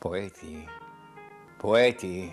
Poeti, poeti,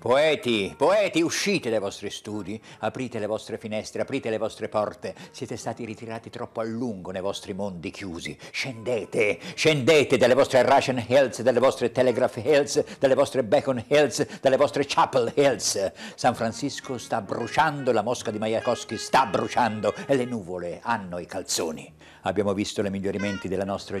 poeti, poeti, uscite dai vostri studi, aprite le vostre finestre, aprite le vostre porte. Siete stati ritirati troppo a lungo nei vostri mondi chiusi. Scendete, scendete dalle vostre Russian Hills, dalle vostre Telegraph Hills, dalle vostre Bacon Hills, dalle vostre Chapel Hills. San Francisco sta bruciando, la mosca di Majakowski sta bruciando e le nuvole hanno i calzoni. Abbiamo visto le miglioramenti della nostra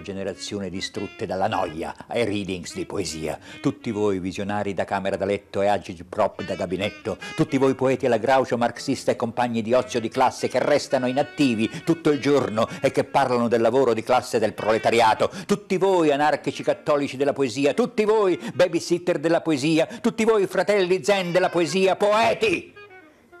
generazione distrutte dalla noia ai readings di poesia. Tutti voi visionari da camera da letto e agigi prop da gabinetto, tutti voi poeti alla graucio marxista e compagni di ozio di classe che restano inattivi tutto il giorno e che parlano del lavoro di classe del proletariato, tutti voi anarchici cattolici della poesia, tutti voi babysitter della poesia, tutti voi fratelli zen della poesia, poeti!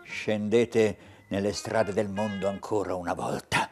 Scendete nelle strade del mondo ancora una volta.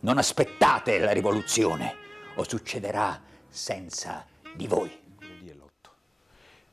Non aspettate la rivoluzione o succederà senza di voi.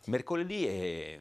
Mercoledì è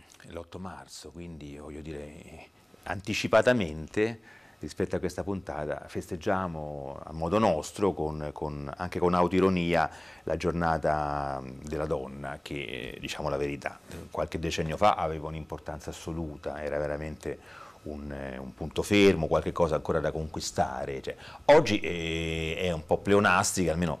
l'8. Mercoledì è l'8 marzo, quindi voglio dire anticipatamente rispetto a questa puntata festeggiamo a modo nostro, con, con, anche con autoironia, la giornata della donna che, diciamo la verità, qualche decennio fa aveva un'importanza assoluta, era veramente un, un, punto fermo, qualche cosa ancora da conquistare. Cioè, oggi è, è, un po' pleonastica, almeno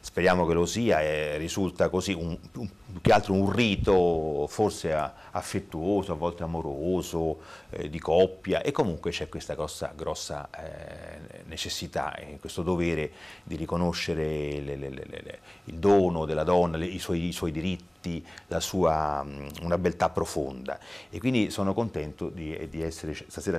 speriamo che lo sia, è, risulta così un, un, più che altro un rito forse affettuoso, a volte amoroso, eh, di coppia e comunque c'è questa grossa, grossa eh, necessità e questo dovere di riconoscere le, le, le, il dono della donna, i suoi, i, suoi, diritti, sua, una beltà profonda. E quindi sono contento di, di essere stasera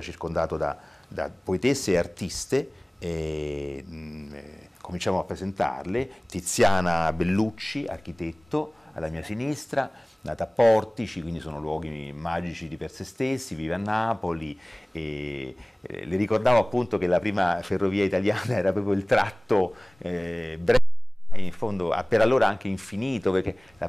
circondato da, da poetesse e artiste e, mh, cominciamo a presentarle, Tiziana Bellucci, architetto, alla mia sinistra, nata a Portici, quindi sono luoghi magici di per se stessi, vive a Napoli e eh, le ricordavo appunto che la prima ferrovia italiana era proprio il tratto eh, breve in fondo per allora anche infinito, perché la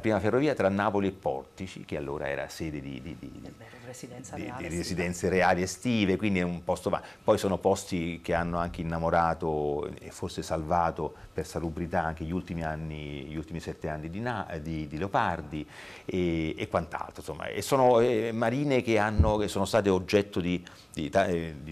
prima ferrovia tra Napoli e Portici, che allora era sede di, di, di, di residenze reali estive, quindi è un posto... Poi sono posti che hanno anche innamorato e forse salvato per salubrità anche gli ultimi anni, gli ultimi sette anni di, Leopardi e, e quant'altro, insomma. E sono eh, marine che, hanno, che, sono state oggetto di,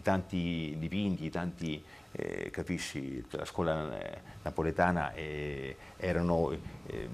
tanti dipinti, di tanti eh, capisci, la scuola eh, napoletana eh, erano eh,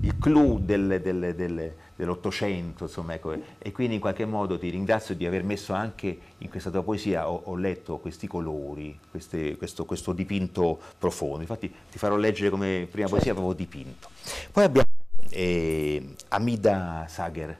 il clou del, del, del, dell'Ottocento, ecco, e quindi in qualche modo ti ringrazio di aver messo anche in questa tua poesia, ho, ho letto questi colori, queste, questo, questo, dipinto profondo, infatti ti farò leggere come prima poesia certo. avevo dipinto. Poi abbiamo eh, Amida Sager,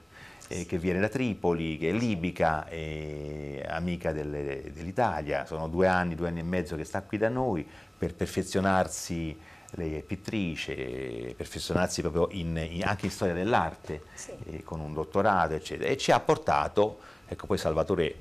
eh, che viene da Tripoli, che è libica, e amica dell'Italia, sono due anni, due anni e mezzo che sta qui da noi per perfezionarsi, lei è pittrice, perfezionarsi proprio in, in, anche in storia dell'arte, sì. eh, con un dottorato, eccetera, e ci ha portato, ecco poi Salvatore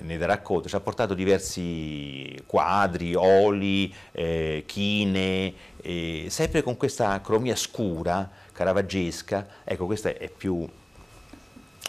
ne darà conto, ci ha portato diversi quadri, oli, eh, chine, eh, sempre con questa cromia scura, caravaggesca, ecco questa è più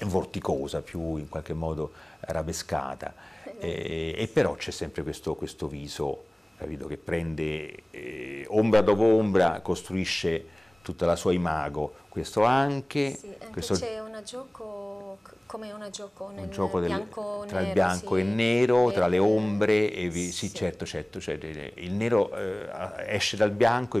vorticosa, più in qualche modo arabescata, eh, e però c'è sempre questo, questo viso capito, che prende eh, ombra dopo ombra, costruisce tutta la sua imago, questo anche... Sì, anche c'è un gioco come un gioco nel un gioco del, bianco tra nero, il bianco sì. e il nero, tra le ombre, e vi, sì, sì, certo, certo, cioè, il nero eh, esce dal bianco e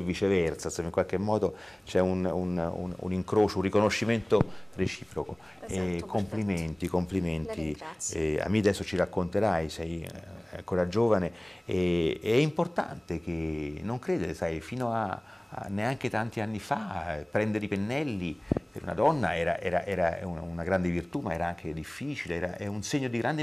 viceversa, in qualche modo c'è un, un, un, incrocio, un riconoscimento reciproco. Esatto, complimenti, complimenti. Eh, a me adesso ci racconterai, sei eh, ancora giovane, e, è importante che non credere, sai, fino a neanche tanti anni fa prendere i pennelli per una donna era, era, era una, una, grande virtù, ma era anche difficile, era, è un segno di grande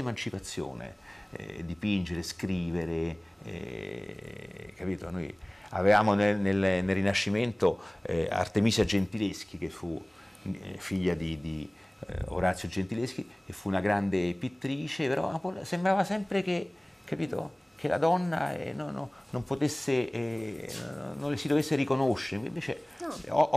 emancipazione, eh, dipingere, scrivere, eh, capito? Noi avevamo nel, nel, nel Rinascimento eh, Artemisia Gentileschi, che fu eh, figlia di, di eh, Orazio Gentileschi, che fu una grande pittrice, però sembrava sempre che, capito? Che la donna eh, no, no, non, potesse, eh, non le si dovesse riconoscere, invece no.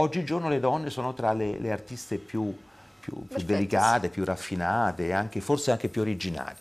oggigiorno le donne sono tra le, le artiste più, più, più delicate, più raffinate, anche, forse anche più originali.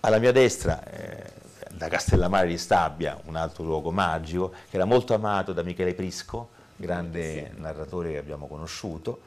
Alla mia destra, eh, da Castellammare di Stabia, un altro luogo magico, che era molto amato da Michele Prisco, grande sì. narratore che abbiamo conosciuto,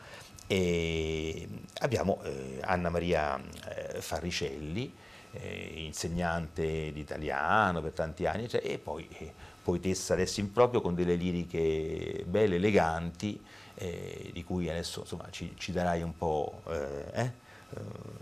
e abbiamo eh, Anna Maria eh, Farricelli, eh, insegnante di italiano per tanti anni, cioè, e poi eh, poetessa adesso in proprio con delle liriche belle, eleganti, eh, di cui adesso insomma, ci, ci darai un po'... Eh, eh?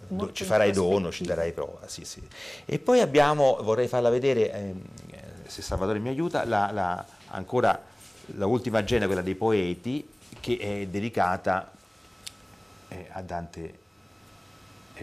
Do, ci farai dono, ci darai prova. Sì, sì. E poi abbiamo, vorrei farla vedere, eh, se Salvatore mi aiuta, la, la, ancora l'ultima agenda, quella dei poeti, che è dedicata a Dante,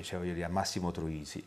cioè dire, a Massimo Troisi.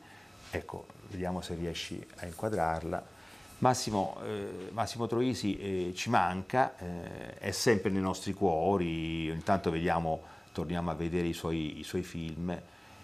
Ecco, vediamo se riesci a inquadrarla. Massimo, eh, Massimo Troisi eh, ci manca, eh, è sempre nei nostri cuori, intanto vediamo, torniamo a vedere i suoi, i suoi film.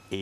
E,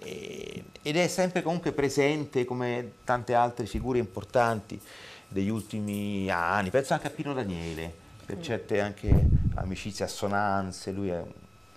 e, ed è sempre comunque presente come tante altre figure importanti degli ultimi anni, penso anche a Pino Daniele, per certe anche amicizie, assonanze, lui è un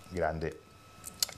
grande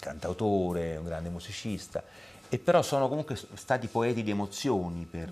cantautore, un grande musicista e però sono comunque stati poeti di emozioni per,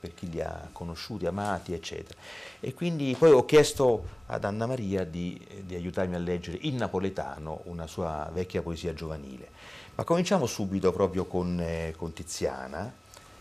per, chi li ha conosciuti, amati, eccetera. E quindi poi ho chiesto ad Anna Maria di, di aiutarmi a leggere in napoletano una sua vecchia poesia giovanile. Ma cominciamo subito proprio con, eh, con Tiziana,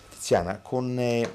Tiziana con, eh,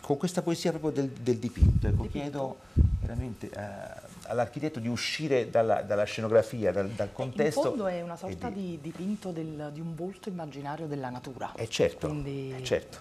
con, questa poesia proprio del, del dipinto. Ecco, chiedo veramente... Eh, all'architetto di uscire dalla, dalla scenografia, dal, dal, contesto. In fondo è una sorta di, di dipinto del, di un volto immaginario della natura. È eh, certo, Quindi... è certo.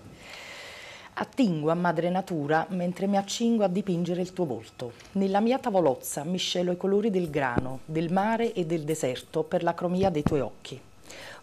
Attingo a madre natura mentre mi accingo a dipingere il tuo volto. Nella mia tavolozza miscelo i colori del grano, del mare e del deserto per la cromia dei tuoi occhi.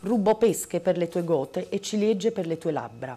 Rubo pesche per le tue gote e ciliegie per le tue labbra.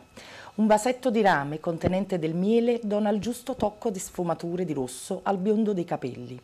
Un vasetto di rame contenente del miele dona il giusto tocco di sfumature di rosso al biondo dei capelli.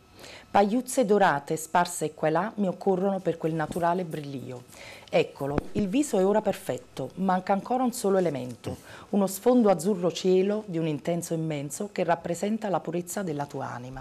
Pagliuzze dorate sparse qua e là mi occorrono per quel naturale brillio. Eccolo, il viso è ora perfetto, manca ancora un solo elemento, uno sfondo azzurro cielo di un intenso immenso che rappresenta la purezza della tua anima.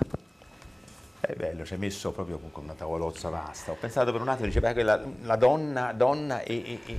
È bello, ci hai messo proprio con una tavolozza vasta. Ho pensato per un attimo, diceva che la, la donna, donna e, e, e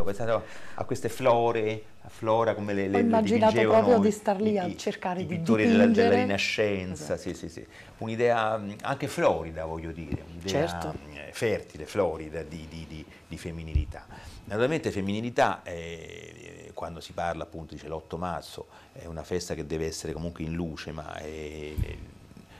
ho pensato a queste flore, a flora come le, le Ho immaginato proprio di star lì a cercare i, di pittori della, della, Rinascenza, esatto. sì, sì, sì. un'idea anche florida voglio dire, un'idea certo. Eh, fertile, florida di, di, di, di, femminilità. Naturalmente femminilità, eh, quando si parla appunto, dice l'8 marzo, è una festa che deve essere comunque in luce, ma è, è,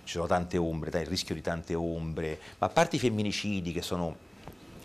ci sono tante ombre, il rischio di tante ombre, ma a parte i femminicidi che sono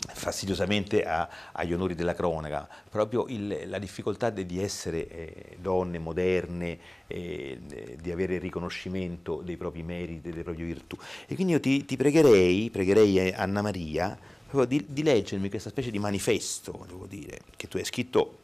fastidiosamente a, agli onori della cronaca, proprio il, la difficoltà de, di essere eh, donne moderne, eh, di avere il riconoscimento dei propri meriti, delle proprie virtù. E quindi io ti, ti pregherei, pregherei Anna Maria, di, di, leggermi questa specie di manifesto, devo dire, che tu hai scritto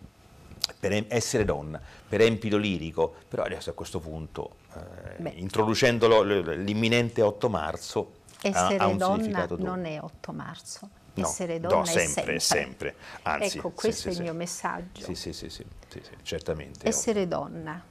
per essere donna, per empido lirico, però adesso a questo punto, eh, introducendolo l'imminente 8 marzo, essere ha, ha donna non è 8 marzo, no, essere donna no, sempre, è sempre. Anzi, ecco, questo sì, è il sì, mio messaggio. Sì, sì, sì, sì, sì certamente. Essere donna.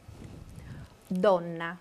Donna,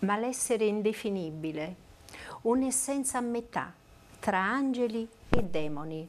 ma l'essere indefinibile, un'essenza a metà tra angeli e demoni,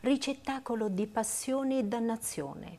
ricettacolo di passione e dannazione,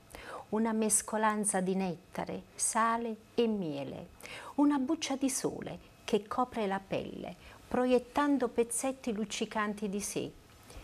una mescolanza di nettare, sale e miele, una buccia di sole che copre la pelle, proiettando pezzetti luccicanti di sé,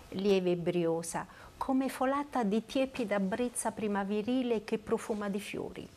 lieve e briosa, come folata di tiepida brezza primaverile che profuma di fiori.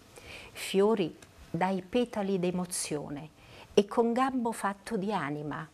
Fiori dai petali d'emozione e con gambo fatto di anima.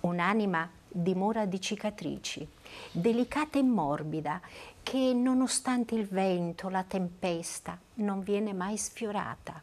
Un'anima dimora di cicatrici, delicata e morbida, che nonostante il vento, la tempesta, non viene mai sfiorata,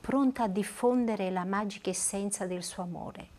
pronta a diffondere la magica essenza del suo amore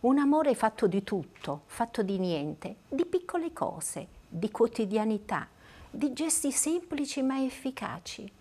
un amore fatto di tutto, fatto di niente, di piccole cose, di quotidianità, di gesti semplici ma efficaci.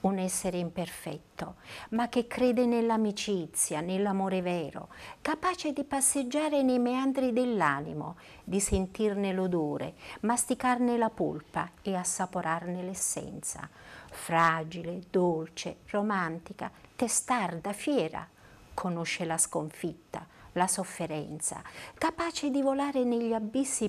Un essere imperfetto, ma che crede nell'amicizia, nell'amore vero, capace di passeggiare nei meandri dell'animo, di sentirne l'odore, masticarne la polpa e assaporarne l'essenza. Fragile, dolce, romantica, testarda, fiera, conosce la sconfitta, la sofferenza, capace di volare negli abissi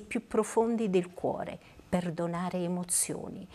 più profondi del cuore, perdonare emozioni,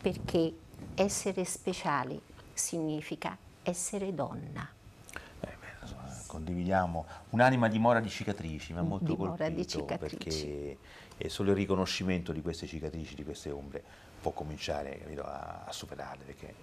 perché essere speciali significa essere donna. Eh, beh, condividiamo un'anima dimora di cicatrici, mi ha molto Dimora di colpito cicatrici. perché è solo il riconoscimento di queste cicatrici, di queste ombre, può cominciare capito, a, a superarle, perché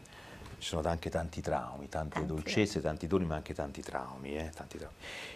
ci sono anche tanti traumi, tante Tanti. dolcezze, tanti doni, ma anche tanti traumi. eh, tanti traumi.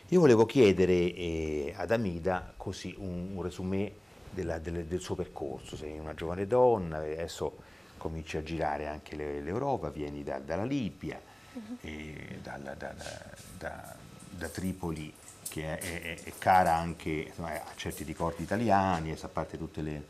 Io volevo chiedere eh, ad Amida così un, un resumé della- delle- del suo percorso, sei una giovane donna, e adesso cominci a girare anche le- l'Europa, vieni da- dalla Libia, e dalla- da, da- Tripoli che è, è- è cara anche insomma, a certi ricordi italiani, a parte tutte le,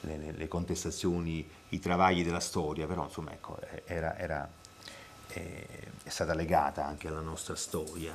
le- le- contestazioni, i travagli della storia, però insomma ecco, eh, era, era, eh, è stata legata anche alla nostra storia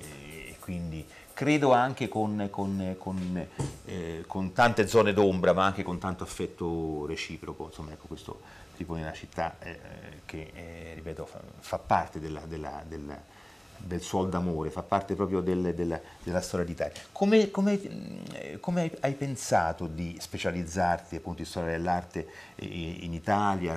eh, e quindi credo anche con, con- con, eh, con tante zone d'ombra ma anche con tanto affetto reciproco, insomma ecco questo Tripoli è una città eh, che eh, ripeto fa, fa parte della, della- della- del suol d'amore, fa parte proprio del- della, storia d'Italia. Come, come, mh, come hai, pensato di specializzarti appunto in storia dell'arte eh, in Italia, a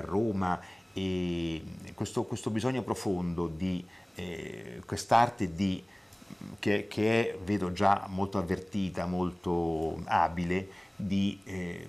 Roma, questo, questo bisogno profondo di eh, quest'arte di, che, che è, vedo già molto avvertita, molto abile, di eh,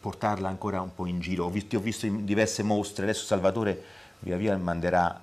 portarla ancora un po' in giro. Ho visto, ho visto diverse mostre, adesso Salvatore via via manderà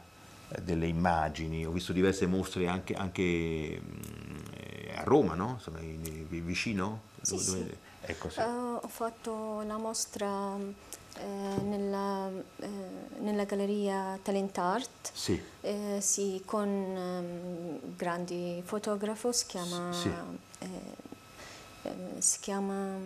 eh, delle immagini, ho visto diverse mostre anche, anche, mm, a Roma, no? In- vicino? Sì, Dove- sì. Ecco, sì. Eh, ho fatto la mostra eh, nella, eh, nella galleria Talent Art, Sì, eh, sì, con ehm, grandi fotografi, si chiama, Sì. eh, eh, si chiama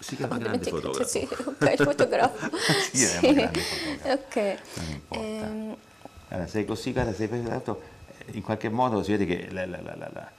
si chiama Ho grande fotografo. Sì, ok, fotografo. Sì, grande fotografo. Ok. Non importa. Ehm, Allora, sei così, guarda, sei tanto, in qualche modo si vede che la- la- la-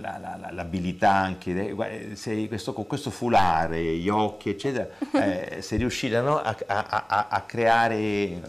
la- la- la- la- la- l'abilità anche, guarda, sei questo, con questo fulare, gli occhi, eccetera, eh, sei riuscita no, a, a- a- a creare eh,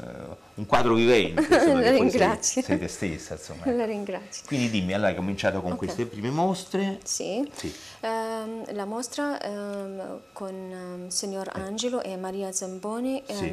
un quadro vivente. La poi sei- ringrazio. Sei, te stessa, insomma. La ringrazio. Quindi dimmi, allora hai cominciato con Ok. queste prime mostre. Sì. Sì. Ehm, la mostra ehm, con ehm, signor Angelo e Maria Zamboni. Eh. Sì.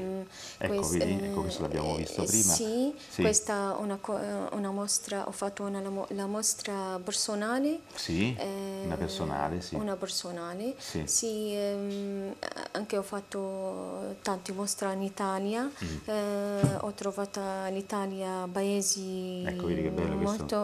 Ecco, quest- vedi, ecco, questo l'abbiamo eh, visto prima. Sì, Sì. questa è una, eh, una mostra, ho fatto una, la mo- la mostra personale. Sì, eh, una personale, sì. Una personale. Sì. ehm, anche ho fatto tante mostre in Italia. Mm. eh, ho trovato l'Italia paesi Ecco, molto,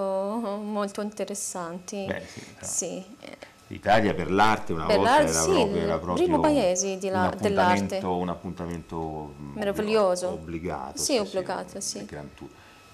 molto interessanti. Beh, sì. Sì, eh, L'Italia per l'arte una Per volta era sì, proprio, era proprio primo paese di la- un appuntamento- dell'arte. Un appuntamento mm, Meraviglioso. obbligato. Sì, obbligato, sì.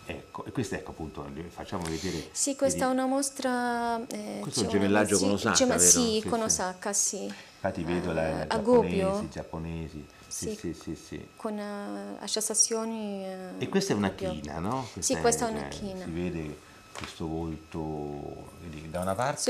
Ecco, e questo ecco appunto, facciamo vedere. Sì, questa è vedi, una mostra... eh, Questo è un una- gemellaggio sì, con Osaka, gem-? Sì, Sì, con sì. Osaka, sì. Infatti vedo la, a giapponesi, giapponesi. Sì, Sì. sì, sì. Con eh, associazioni... eh, E questa è una proprio. china, no? Sì, questa è una cioè, china. Si vede questo volto vedi, da una parte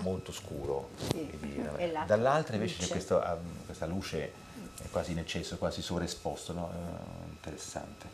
molto scuro, Sì, vedi, dall'altra invece c'è luce. questo, ah, questa luce quasi in eccesso, quasi sovraesposto, no? Eh, interessante.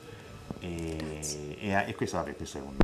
E, e, e questo, vabbè, questo è un,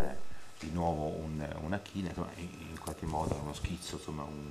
di nuovo un- una china, insomma, in, in qualche modo uno schizzo, insomma, un,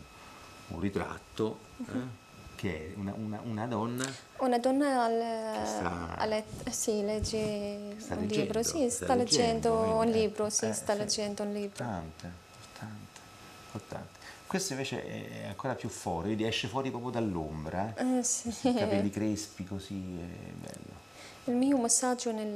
un ritratto eh, che è una, una- una donna Una donna al, sta- a let- sì, legge sta un leggendo, libro, sì, sta sta, leggendo, leggendo, un libro, sì, Eh, sta sì. leggendo un libro. Importante, importante, importante. Questo invece è ancora più fuori, esce fuori proprio dall'ombra, eh? Eh, sì. I capelli crespi così, è bello. Il mio messaggio nel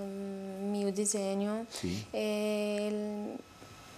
mm, mio disegno Sì. è il-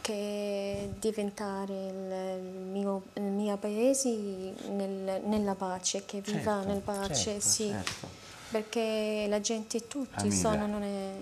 che diventare il, mio, il mio paese nel- nella pace, che viva Certo, nel pace, certo, sì. certo. Perché la gente tutti Amira. sono, non è...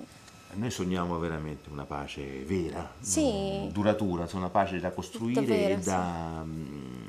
Noi sogniamo veramente una pace vera, Sì. mm, duratura, una pace da costruire vera, e da mm,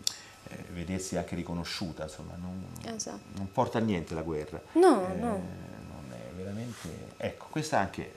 eh, vedersi anche riconosciuta, insomma, non, Esatto. non porta a niente la guerra. No, Eh, no. Non è veramente... Ecco, questa anche,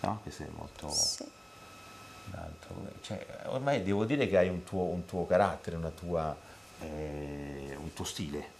no? Questa è molto... Sì. Un altro- cioè, ormai devo dire che hai un tuo, un tuo carattere, una tua, eh, un tuo stile.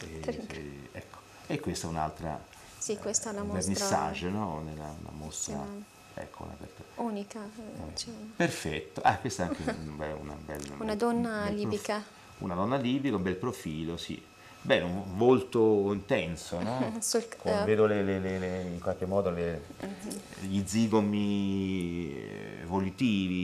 Eh, Ringrazio. eh, ecco. E questa è un'altra Sì, questa è la un mostra vernissage, no? Nella, una mostra, ecco, un'apertura. unica. eh, cioè, Perfetto, ah, questa è anche un bel- una bella... Una donna un bel prof- libica. Una donna libica, un bel profilo, sì. Beh, un volto intenso, no? Sul- Con- eh. vedo le, le- le- in qualche modo Mhm. gli zigomi eh, volitivi,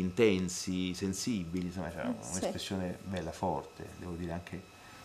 intensi, sensibili, insomma c'era un'espressione sì. bella, forte, devo dire anche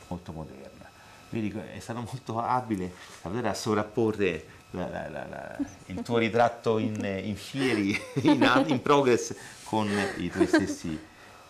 molto moderna. Vedi, è stato molto abile a poter sovrapporre la, la, la, il tuo ritratto in, in fieri, in, in, progress, con i tuoi stessi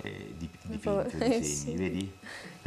eh, dipinti, disegni, sì. vedi?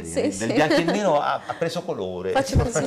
Sì, sì. bianco e nero ha, ha, preso colore. Faccio così.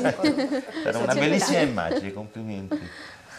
Era una bellissima immagine, complimenti.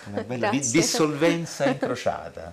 Una bella di, dissolvenza incrociata.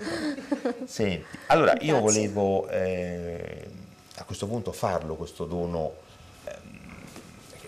Senti, allora Grazie. io volevo eh, a questo punto farlo questo dono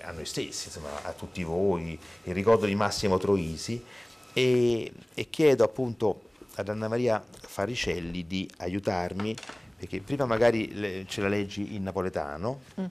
a noi stessi, insomma, a tutti voi, il ricordo di Massimo Troisi e, e chiedo appunto ad Anna Maria Faricelli di aiutarmi, perché prima magari le, ce la leggi in napoletano. Mm.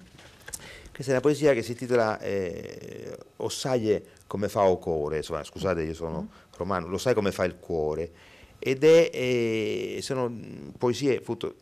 Questa è una poesia che si intitola eh, Ossaie come fa o cuore, insomma, scusate io sono mm. romano, lo sai come fa il cuore, ed è, eh, sono poesie appunto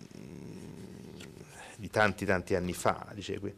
di tanti tanti anni fa, dice qui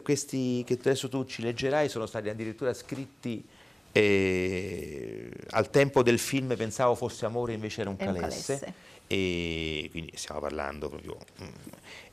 questi, che adesso tu ci leggerai sono stati addirittura scritti eh, al tempo del film Pensavo fosse amore invece era un calesse, calesse. E quindi stiamo parlando proprio mm.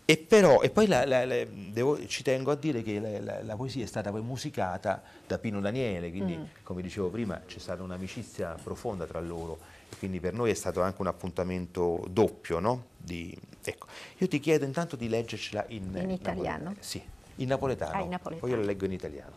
e però e poi la, la, la, devo, ci tengo a dire che la, poesia è stata poi musicata da Pino Daniele quindi mm. come dicevo prima c'è stata un'amicizia profonda tra loro quindi per noi è stato anche un appuntamento doppio no? di, ecco. io ti chiedo intanto di leggercela in, in italiano sì in napoletano. Ah, in napoletano. Poi io la leggo in italiano.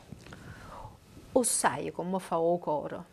O sai come fa o coro?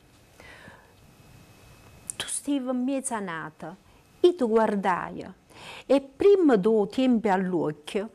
Tu in mezzanata e tu guardai e prima tu tempi all'occhio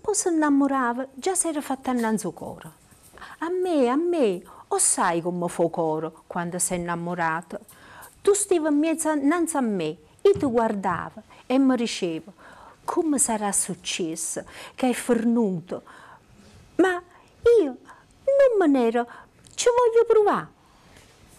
poi si innamorava, già si era fatta innanzi al coro. A me, a me, o sai come fa coro quando sei innamorato? Tu stivi in mezzo innanzi a me e tu guardava e mi diceva come sarà successo che è fornuto? Ma io non me ne ero, ci voglio provare.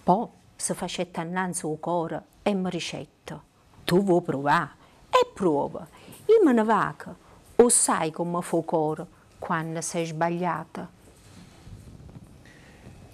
Poi si facetta innanzi al cuore e mi ricetta, tu vuoi provare? E prova. Io me ne vado, o sai come fa il cuore quando sei sbagliata?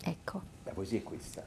Ecco. La poesia è questa,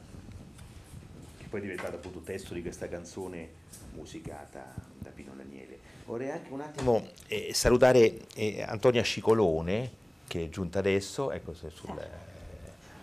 che poi è diventata appunto testo di questa canzone musicata da Pino Daniele. Vorrei anche un attimo eh, salutare eh, Antonia Scicolone, che è giunta adesso, ecco, sul, eh,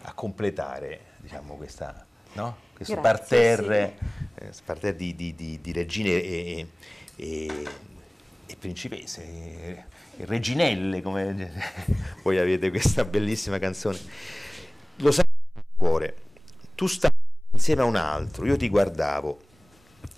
a completare diciamo, questa, no? questo Grazie, parterre, sì. Eh, parterre di, di, di, di, regine e, e, e principesse, reginelle, come voi avete questa bellissima canzone. Lo sai cuore, tu stai insieme a un altro, io ti guardavo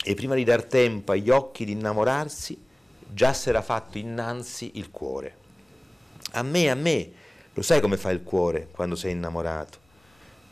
e prima di dar tempo agli occhi di innamorarsi, già si era fatto innanzi il cuore. A me, a me, lo sai come fa il cuore quando sei innamorato?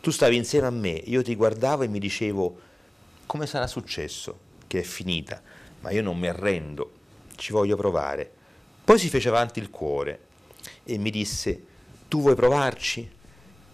Tu stavi insieme a me, io ti guardavo e mi dicevo come sarà successo, che è finita, ma io non mi arrendo, ci voglio provare. Poi si fece avanti il cuore e mi disse, tu vuoi provarci?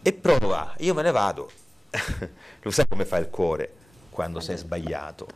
E prova, io me ne vado. lo sai come fa il cuore quando sei sbagliato?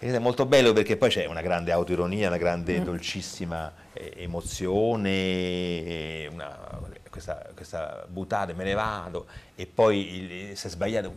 Ed è molto bello perché poi c'è una grande autoironia, una grande mm. dolcissima eh, emozione, una, questa, questa butade, me ne vado, e poi è sbagliato.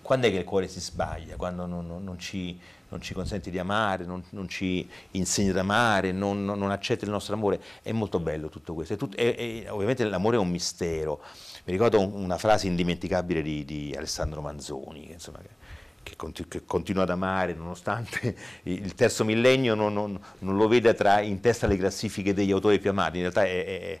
Quando è che il cuore si sbaglia? Quando non, non, non, ci, non ci, consente di amare, non, ci insegna ad amare, non, accetta il nostro amore. È molto bello tutto questo. Tutto, è, è, ovviamente l'amore è un mistero. Mi ricordo una frase indimenticabile di, di Alessandro Manzoni, insomma, che che, continu che, continua ad amare nonostante il terzo millennio non, non, non, lo veda tra, in testa alle classifiche degli autori più amati, in realtà è, è, è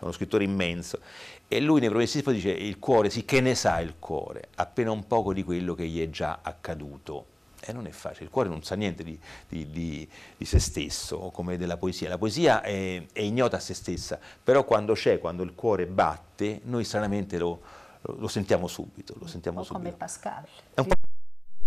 uno scrittore immenso. E lui nei progressismo dice il cuore, sì, che ne sa il cuore? Appena un poco di quello che gli è già accaduto. E non è facile, il cuore non sa niente di, di, di, di se stesso, come della poesia. La poesia è, è, ignota a se stessa, però quando c'è, quando il cuore batte, noi stranamente lo, lo sentiamo subito. Lo sentiamo un po' subito. come Pascal. È un po'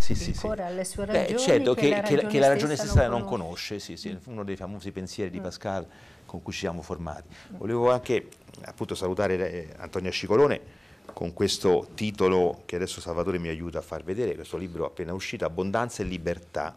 sì, sì, sì. alle sue ragioni Beh, certo, che, che, la ragione, che la ragione stessa, non conosce, sì, sì, mm. uno dei famosi pensieri di mm. Pascal con cui ci siamo formati. Mm. Volevo anche appunto salutare eh, Antonia Scicolone con questo titolo che adesso Salvatore mi aiuta a far vedere, questo libro appena uscito, Abbondanza e Libertà,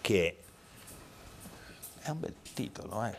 che è un bel titolo, eh?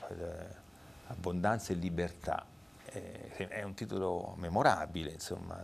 Abbondanza e Libertà, eh, è un titolo memorabile, insomma,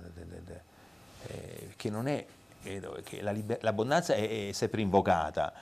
eh, che non è che l'abbondanza è, è, sempre invocata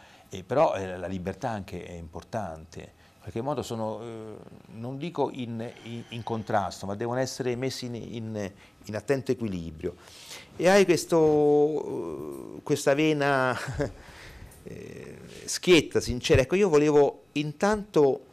però eh, la libertà anche è importante, in qualche modo sono, eh, non dico in, in, in, contrasto, ma devono essere messi in, in attento equilibrio. E hai questo, questa vena eh, schietta, sincera. Ecco, io volevo intanto,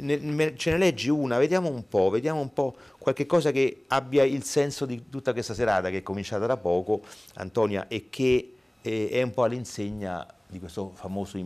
ne, ce ne leggi una, vediamo un po', vediamo un po' qualche cosa che abbia il senso di tutta questa serata che è cominciata da poco, Antonia, e che eh, è un po' all'insegna di questo famoso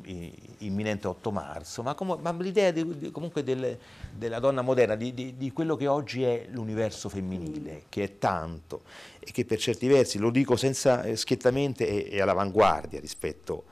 imminente 8 marzo, ma, ma l'idea comunque del, della donna moderna, di, di, di, quello che oggi è l'universo femminile, che è tanto e che per certi versi, lo dico senza eh, schiettamente, è, è all'avanguardia rispetto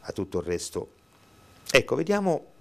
a tutto il resto. Ecco, vediamo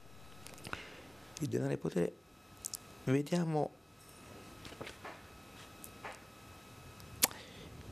il denaro e potere, vediamo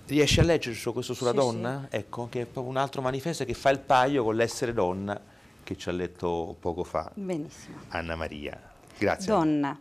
Riesci a leggere questo sulla sì, donna? Sì. Ecco, che è proprio un altro manifesto che fa il paio con l'essere donna che ci ha letto poco fa. Benissimo. Anna Maria. Grazie. Donna,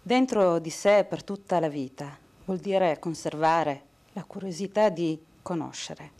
dentro di sé per tutta la vita, vuol dire conservare la curiosità di conoscere,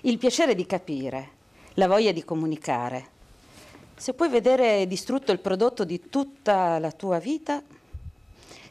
il piacere di capire, la voglia di comunicare. Se puoi vedere distrutto il prodotto di tutta la tua vita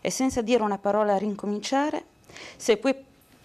e senza dire una parola rincominciare, se puoi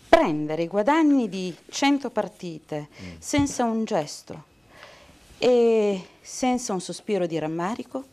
prendere i guadagni di 100 partite mm. senza un gesto e senza un sospiro di rammarico,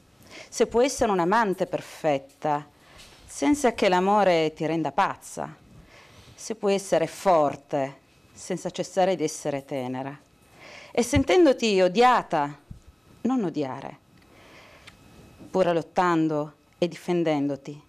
se può essere un'amante perfetta senza che l'amore ti renda pazza, se può essere forte senza cessare di essere tenera e sentendoti odiata, non odiare, pur lottando e difendendoti.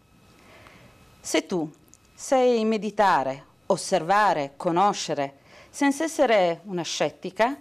Se tu sai meditare osservare, conoscere, senza essere una scettica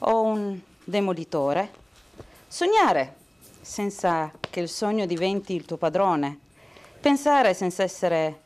o un demolitore, sognare senza che il sogno diventi il tuo padrone, pensare senza essere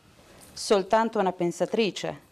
soltanto una pensatrice,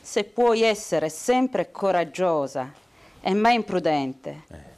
se puoi essere sempre coraggiosa e mai imprudente, eh.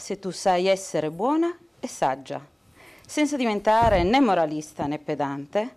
Se tu sai essere buona e saggia, senza diventare né moralista né pedante,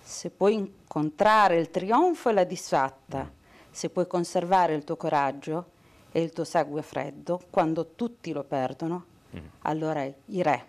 se puoi incontrare il trionfo e la disfatta, se puoi conservare il tuo coraggio e il tuo sangue freddo quando tutti lo perdono, mm. allora i re,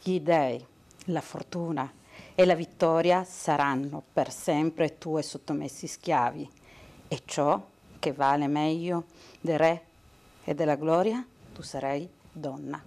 gli dei, la fortuna e la vittoria saranno per sempre tuoi sottomessi schiavi. E ciò che vale meglio del re e della gloria, tu sarai donna.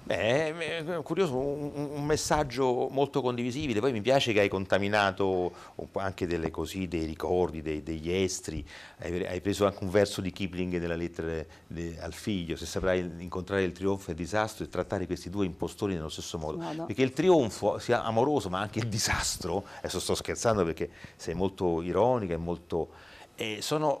Beh, è curioso, un, un, messaggio molto condivisibile, poi mi piace che hai contaminato anche delle così, dei ricordi, dei, degli estri, hai, hai, preso anche un verso di Kipling nella lettera de, al figlio, se saprai incontrare il trionfo e il disastro e trattare questi due impostori nello stesso modo, no, no. perché il trionfo sia amoroso ma anche il disastro, adesso sto scherzando perché sei molto ironica e molto eh, sono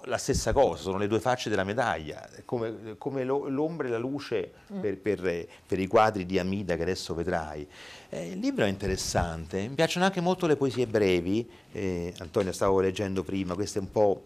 la stessa cosa, sono le due facce della medaglia, come, come l'ombra e la luce mm. per, per, per, i quadri di Amida che adesso vedrai. Eh, il libro è interessante, mi piacciono anche molto le poesie brevi, eh, Antonio stavo leggendo prima, questo è un po'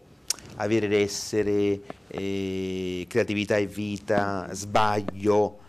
avere l'essere, eh, creatività e vita, sbaglio.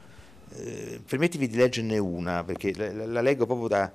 Eh, permettimi di leggerne una, perché la, la leggo proprio da,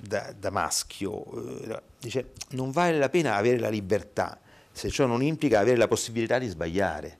da, da maschio. Eh, dice, non vale la pena avere la libertà se ciò non implica avere la possibilità di sbagliare.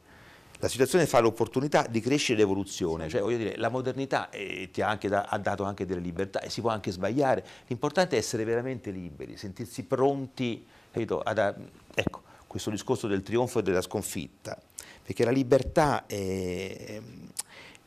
La situazione fa l'opportunità di crescere ed evoluzione, cioè voglio dire, la modernità eh, ti ha, da, ha dato anche delle libertà e si può anche sbagliare, l'importante è essere veramente liberi, sentirsi pronti, capito, ad, ecco, questo discorso del trionfo e della sconfitta, perché la libertà è,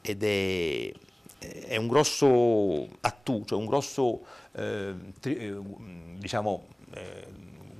ed è, è un grosso attu, cioè un grosso, eh, tri, eh, diciamo, eh,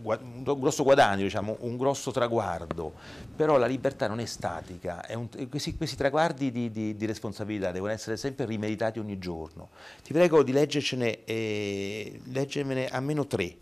un grosso guadagno, diciamo, un grosso traguardo, però la libertà non è statica, è un, questi, questi, traguardi di, di, di, responsabilità devono essere sempre rimeritati ogni giorno. Ti prego di leggercene, eh, leggermene almeno tre.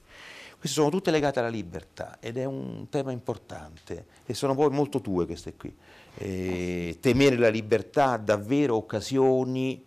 Queste sono tutte legate alla libertà ed è un tema importante e sono poi molto tue queste qui. Eh, temere la libertà, davvero occasioni,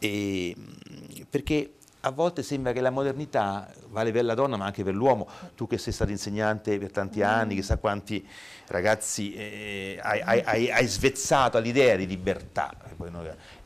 eh, perché a volte sembra che la modernità vale per la donna ma anche per l'uomo. Tu che sei stata insegnante per tanti anni, chissà quanti ragazzi eh, hai, hai, hai, svezzato all'idea di libertà.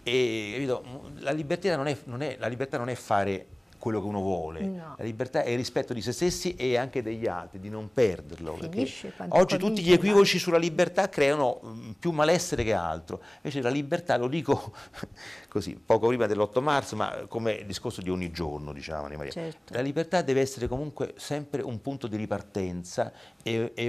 E, capito, la, libertà non è, non è, la libertà non è fare quello che uno vuole. No. La libertà è il rispetto di se stessi e anche degli altri, di non perderlo. perché Finisce quando oggi tutti gli equivoci sulla libertà creano mm, più malessere che altro. Invece la libertà, lo dico così, poco prima dell'8 marzo, ma come discorso di ogni giorno, diciamo. Certo. La libertà deve essere comunque sempre un punto di ripartenza e, e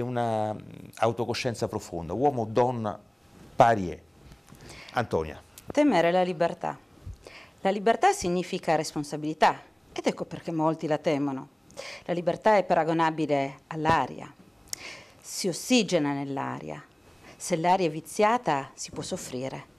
una mm, autocoscienza profonda, uomo o donna pari è. Antonia. Temere la libertà. La libertà significa responsabilità ed ecco perché molti la temono. La libertà è paragonabile all'aria. Si ossigena nell'aria. Se l'aria è viziata si può soffrire.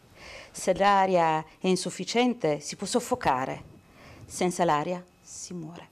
Se l'aria è insufficiente si può soffocare. Senza l'aria si muore.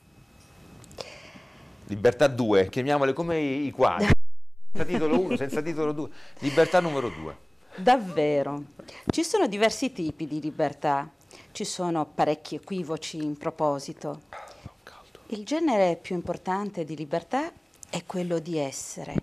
Libertà 2, chiamiamole come i, quadri. Senza titolo 1, senza titolo 2. Libertà numero 2. Davvero. Ci sono diversi tipi di libertà, ci sono parecchi equivoci in proposito. Il genere più importante di libertà è quello di essere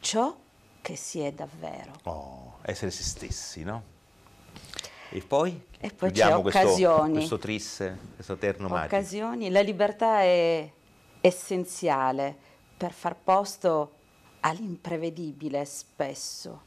ciò che si è davvero. Oh, essere se stessi, no? E poi? E poi c'è questo, occasioni. questo trisse, questo terno magico. Occasioni, la libertà è essenziale per far posto all'imprevedibile spesso,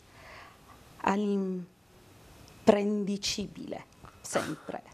all'imprendicibile sempre.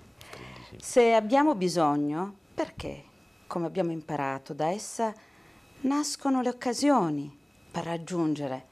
Se abbiamo bisogno, perché, come abbiamo imparato da essa, nascono le occasioni per raggiungere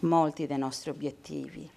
molti dei nostri obiettivi.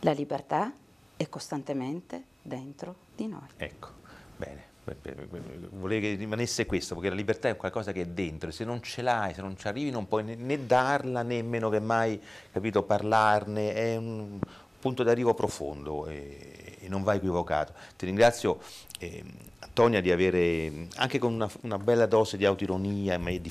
La libertà è costantemente dentro di noi. Ecco, bene. Volevo che rimanesse questo, perché la libertà è qualcosa che è dentro, se non ce l'hai, se non ci arrivi, non puoi né, né darla, né meno che mai, capito, parlarne, è un punto d'arrivo profondo e, e non va equivocato. Ti ringrazio, eh, Antonia, di avere, anche con una, una bella dose di autoironia e di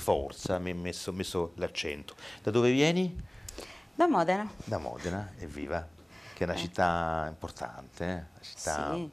forza, mi messo, messo l'accento. Da dove vieni? Da Modena. Da Modena, evviva, che è una città importante, eh? una città Sì.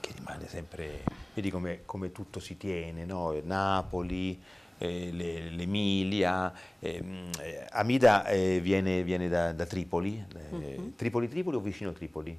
che rimane sempre, vedi come, come tutto si tiene, no? Napoli, eh, le- l'Emilia, ehm, eh, Amida eh, viene, viene da, da Tripoli, eh, Tripoli Tripoli o vicino Tripoli?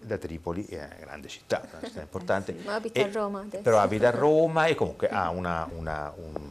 Da Tripoli, è una grande città, una città importante. Ma abita a Roma adesso. Però abita a Roma e comunque ha una, una- un-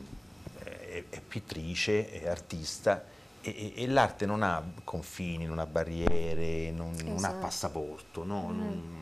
è, è pittrice, è artista e, e- e l'arte non ha confini, non ha barriere, non, non ha Esatto. passaporto, no? Non-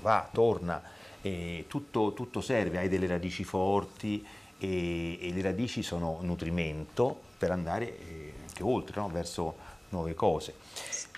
va, torna, e tutto, tutto serve, hai delle radici forti e, e le radici sono nutrimento per andare eh, anche oltre, no? verso nuove cose.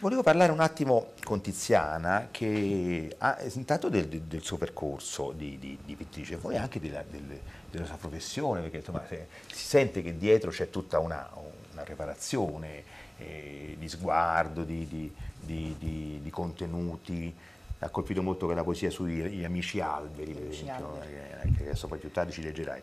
Volevo parlare un attimo con Tiziana che ha intanto del, del- suo percorso di, di, di pittrice, poi anche della, del- della sua professione, perché insomma, se- si sente che dietro c'è tutta una, una preparazione eh, di sguardo, di, di- di- di- di contenuti. Ha colpito molto che la poesia sugli gli amici alberi, per esempio, eh, che adesso poi più tardi ci leggerai.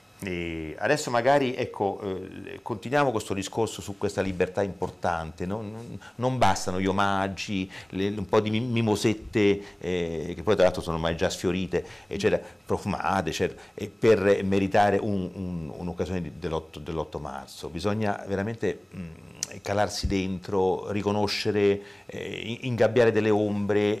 E adesso magari ecco, eh, continuiamo questo discorso su questa libertà importante, no? non, non bastano gli omaggi, le- un po' di mi- mimosette eh, che poi tra l'altro sono ormai già sfiorite, eccetera, profumate, eccetera, per meritare un- un- un'occasione di- dell'8, dell'8 marzo. Bisogna veramente mh, calarsi dentro, riconoscere, eh, in- ingabbiare delle ombre,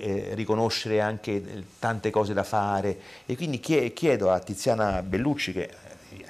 eh, riconoscere anche tante cose da fare e quindi chie- chiedo a Tiziana Bellucci che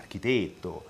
architetto,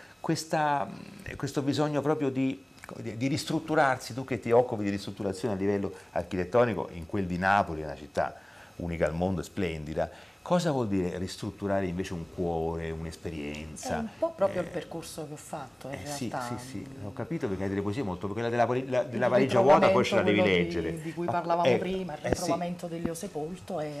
questa- questo bisogno proprio di, di ristrutturarsi, tu che ti occupi di ristrutturazione a livello architettonico in quel di Napoli, una città unica al mondo e splendida, cosa vuol dire ristrutturare invece un cuore, È un'esperienza? un po' proprio Eh, il percorso che ho fatto in eh, sì, realtà. sì, sì, ho capito perché hai delle poesie molto, quella della, vali- la- della valigia vuota poi ce la devi quello di- leggere. Di, cui Ma- parlavamo eh, prima, il eh, sì. ritrovamento degli Sepolto è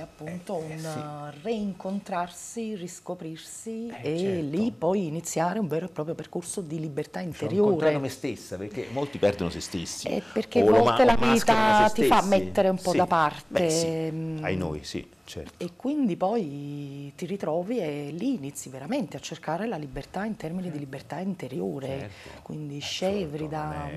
appunto Eh, eh, un sì. reincontrarsi, riscoprirsi e certo. lì poi iniziare un vero e proprio percorso di libertà Cioè, interiore. incontrando me stessa, perché molti perdono se stessi. Eh, perché a volte la vita ti fa mettere un po' Sì. da parte, Beh, sì. mm. Ai noi, sì, certo. E quindi poi ti ritrovi e lì inizi veramente a cercare la libertà in termini di libertà interiore, Certo. quindi Certo, scevri da non è-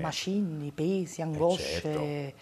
macigni, pesi, angosce. certo, Eh,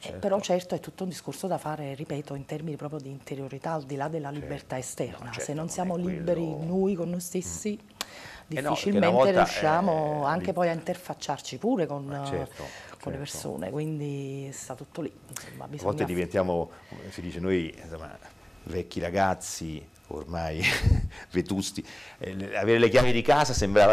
certo. però certo è tutto un discorso da fare, ripeto, in termini proprio di interiorità, al di là della libertà esterna. No, certo, Se non non siamo è liberi quello- noi con noi stessi, Eh no, perché difficilmente una volta, riusciamo eh, anche poi a interfacciarci pure con, certo, con le certo. persone, quindi sta tutto lì. Insomma, A volte diventiamo, come si dice noi, insomma, vecchi ragazzi ormai vetusti, eh, avere le chiavi di casa sembrava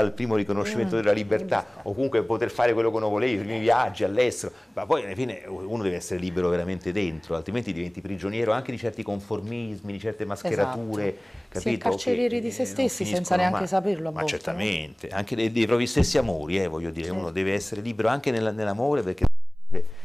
il primo riconoscimento mm, della libertà, o comunque poter fare quello che uno voleva, i primi viaggi all'estero, ma poi alla fine uno deve essere libero veramente dentro, altrimenti diventi prigioniero anche di certi conformismi, di certe mascherature, esatto. capito? Si carcerieri di se stessi senza neanche ma, saperlo Ma certamente, anche dei, dei propri stessi amori, eh, voglio dire, sì. uno deve essere libero anche nel, nell'amore perché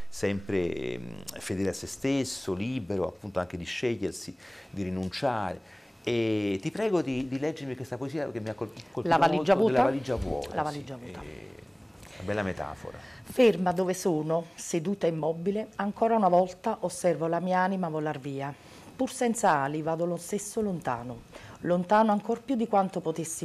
sempre fedele a se stesso, libero appunto anche di scegliersi, di rinunciare. E ti prego di, di leggermi questa poesia che mi ha colpito la valigia molto, vuota. valigia vuota. La valigia vuota. una bella metafora. Ferma dove sono, seduta immobile, ancora una volta osservo la mia anima volar via. Pur senza ali vado lo stesso lontano lontano ancor più di quanto potessi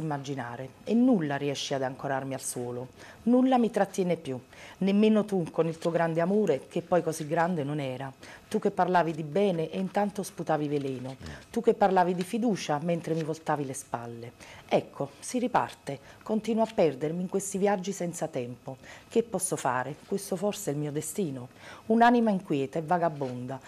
immaginare, e nulla riesce ad ancorarmi al suolo, nulla mi trattiene più, nemmeno tu con il tuo grande amore, che poi così grande non era, tu che parlavi di bene e intanto sputavi veleno, tu che parlavi di fiducia mentre mi voltavi le spalle. Ecco, si riparte, continuo a perdermi in questi viaggi senza tempo. Che posso fare? Questo forse è il mio destino. Un'anima inquieta e vagabonda,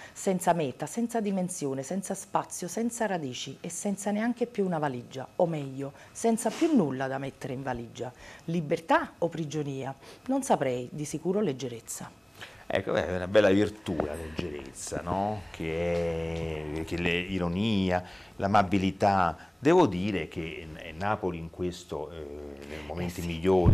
senza meta, senza dimensione, senza spazio, senza radici e senza neanche più una valigia, o meglio, senza più nulla da mettere in valigia. Libertà o prigionia? Non saprei, di sicuro leggerezza. Ecco, è una bella virtù la leggerezza, no? che, che l'ironia, l'amabilità. Devo dire che Napoli in questo, eh, nei momenti eh sì. migliori,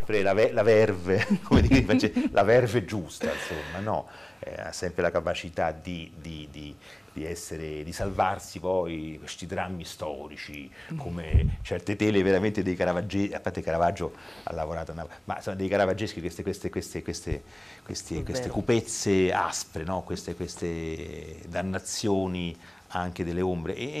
la, la, verve, come dire, la verve giusta, insomma, no? eh, ha sempre la capacità di, di, di di, essere, di salvarsi poi questi drammi storici, come certe tele veramente dei caravaggeschi, a parte Caravaggio ha lavorato, ma sono dei caravaggeschi queste, queste, queste, queste, queste, queste cupezze aspre, no? queste, queste dannazioni anche delle ombre. E,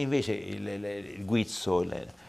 invece il, il, il guizzo, il,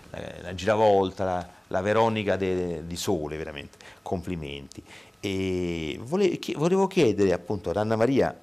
la, la, giravolta, la, la Veronica de, di Sole, veramente, complimenti. E volevo chiedere appunto ad Anna Maria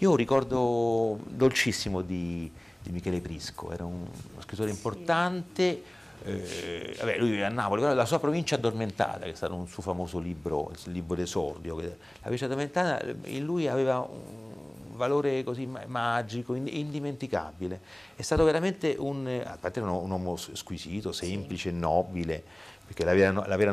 io ricordo dolcissimo di, di Michele Prisco, era un, uno scrittore sì. importante, eh, vabbè, lui vive a Napoli, la sua provincia addormentata, che è stato un suo famoso libro, il libro d'esordio, la provincia addormentata in lui aveva un valore così magico, indimenticabile. È stato veramente un, a parte un, un uomo squisito, semplice, nobile, perché la vera, la vera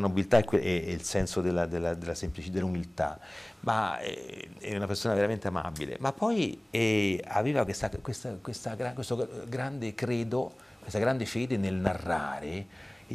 nobiltà è, è, il senso della, della, della semplicità, dell'umiltà, ma è, è, una persona veramente amabile. Ma poi eh, aveva questa, questa, questa, questo grande credo, questa grande fede nel narrare,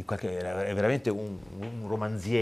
qualche, era veramente un, un romanziere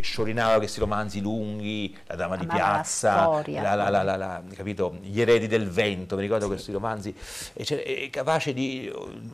sciorinava questi romanzi lunghi, La Dama di Piazza, la, la, la, capito? Gli eredi del vento, mi ricordo sì. questi romanzi, è capace di,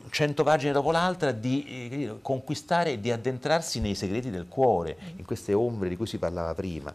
cento pagine dopo l'altra, di eh, conquistare e di addentrarsi nei segreti del cuore, mm. in queste ombre di cui si parlava prima.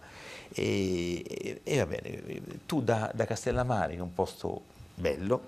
E, e, e va bene, tu da, da Castellammare, che è un posto bello,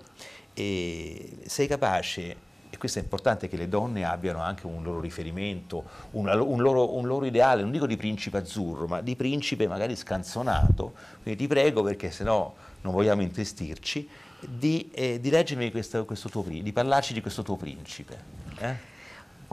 sei capace e questo è importante che le donne abbiano anche un loro riferimento, un, un, loro, un, loro, ideale, non dico di principe azzurro, ma di principe magari scanzonato. Quindi ti prego, perché se no non vogliamo intristirci, di, eh, di leggermi questo, questo tuo, di parlarci di questo tuo principe. Eh?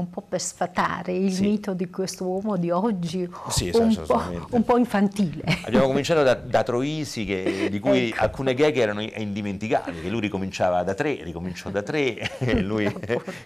Un po' per sfatare il sì. mito di questo uomo di oggi, sì, un, po', un, po', infantile. Abbiamo cominciato da, da Troisi, che, di cui ecco. alcune gag erano indimenticabili, che lui ricominciava da tre, ricominciò da tre, e lui,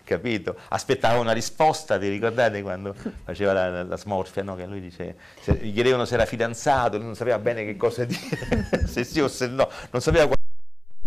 capito, aspettava una risposta, vi ricordate quando faceva la, la smorfia, no? che lui dice, se, gli chiedevano se era fidanzato, lui non sapeva bene che cosa dire, se sì o se no, non sapeva quanto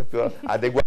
più adeguato,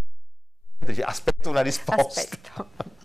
aspetto una risposta. Aspetto.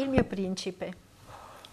Il mio principe.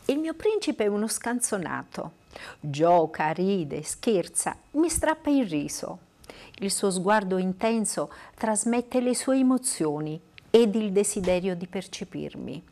Il mio principe è uno scanzonato. Gioca, ride, scherza, mi strappa il riso. Il suo sguardo intenso trasmette le sue emozioni ed il desiderio di percepirmi.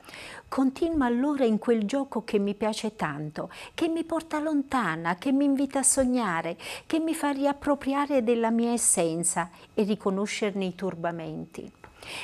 Continua allora in quel gioco che mi piace tanto, che mi porta lontana, che mi invita a sognare, che mi fa riappropriare della mia essenza e riconoscerne i turbamenti.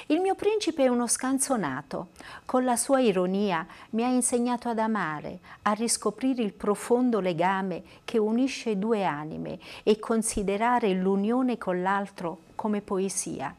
Il mio principe è uno scanzonato. Con la sua ironia mi ha insegnato ad amare, a riscoprire il profondo legame che unisce due anime e considerare l'unione con l'altro come poesia.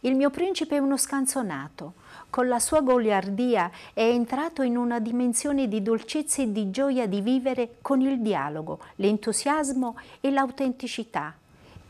Il mio principe è uno scanzonato. Con la sua goliardia è entrato in una dimensione di dolcezza e di gioia di vivere con il dialogo, l'entusiasmo e l'autenticità.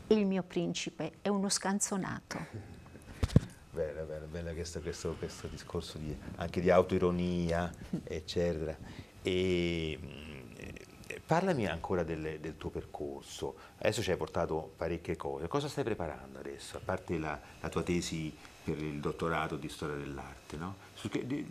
Il mio principe è uno scanzonato. Bella, bella, bella questo, questo, questo discorso di, anche di autoironia, eccetera. E, eh, parlami ancora del, del, tuo percorso. Adesso ci hai portato parecchie cose. Cosa stai preparando adesso? A parte la, la tua tesi per il dottorato di storia dell'arte, no? Che, di,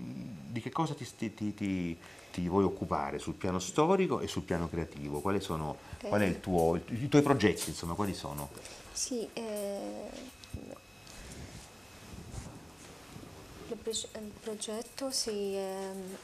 di, che cosa ti, ti, ti, ti, vuoi occupare sul piano storico e sul piano creativo? Quali sono, eh. Qual è il tuo, i tuoi progetti, insomma, quali sono? Sì, eh il progetto si ehm,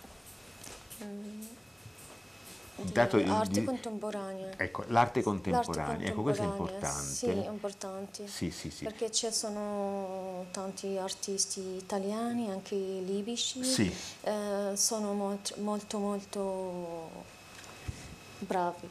Intanto di arte di, contemporanea. Ecco, l'arte contemporanea, ecco questo è importante. Sì, è importante. Sì, sì, sì. Perché ci sono tanti artisti italiani, anche libici, sì. eh, sono molto, molto, molto bravi.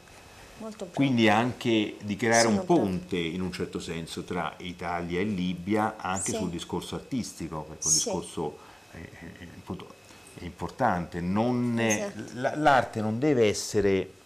Quindi anche di creare un ponte in un certo senso tra Italia e Libia anche sì. sul discorso artistico, perché un sì. discorso eh, eh, appunto, è importante. Non esatto. l'arte non deve essere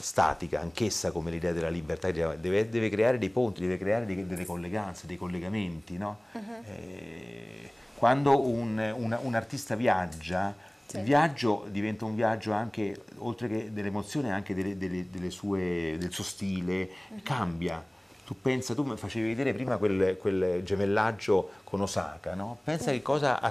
statica, anch'essa come l'idea della libertà, deve, deve, creare dei ponti, deve creare dei, delle colleganze, dei collegamenti. No? Uh -huh. eh, quando un, un, un artista viaggia, sì. Il viaggio diventa un viaggio anche, oltre che dell'emozione, anche delle, delle, delle sue, del suo stile, uh-huh. cambia. Tu pensa, tu mi facevi vedere prima quel, quel gemellaggio con Osaka, no? pensa uh che cosa ha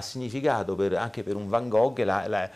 significato per, anche per un Van Gogh la, la,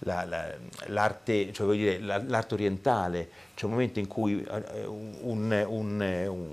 la, l'arte, cioè dire, l'arte orientale. C'è un momento in cui eh, un, un, un,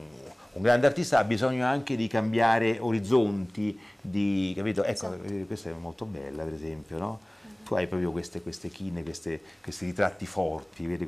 un grande artista ha bisogno anche di cambiare orizzonti, di, capito? Ecco, esatto. questa è molto bella per esempio, no? Tu hai proprio queste, queste chine, queste, questi ritratti forti, vedi,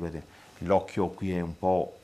l'occhio qui è un po'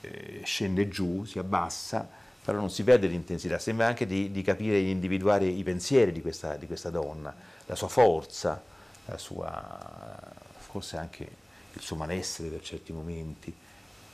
eh, scende giù, si abbassa, però non si perde l'intensità, sembra anche di, di capire, di individuare i pensieri di questa, di questa, donna, la sua forza, la sua, forse anche il suo malessere per certi momenti.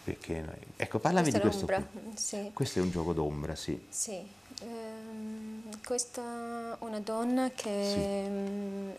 Perché, ecco, parlami questa di questo. Sì. Questo è un gioco d'ombra, sì. Sì, ehm, questa è una donna che... Sì mm,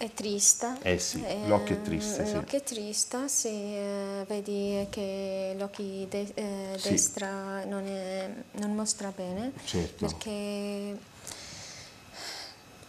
è triste. Eh sì, l'occhio è triste. Sì. L'occhio è triste, sì, eh, vedi che l'occhio de eh, sì. destra non, è, non, mostra bene. Certo. Perché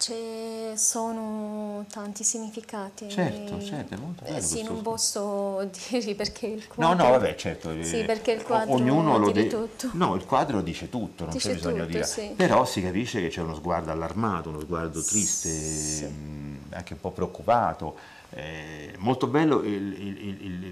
ci sono tanti significati. Certo, certo, è molto bello. Sì, non posso dire perché il quadro... No, no, vabbè, certo. Sì, eh, perché il quadro ognuno lo dice tutto. No, il quadro dice tutto, non c'è bisogno di dire. Sì. Però si capisce che c'è uno sguardo allarmato, uno sguardo triste. Sì. Mh, anche un po' preoccupato. Eh, molto bello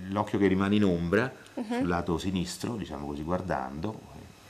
l'occhio che rimane in ombra uh -huh. sul lato sinistro, diciamo così, guardando,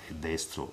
il destro,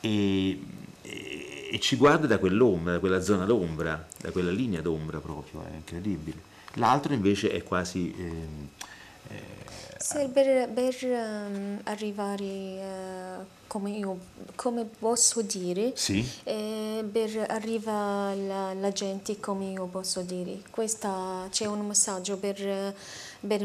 eh, e, e, e, ci guarda da quell'ombra, da quella zona d'ombra, da quella linea d'ombra proprio, è incredibile. L'altro invece è quasi... Eh, eh sì, per, per um, arrivare, uh, come, io, come posso dire, sì. eh, per arrivare alla, alla, gente, come io posso dire, Questa, c'è un messaggio per, per i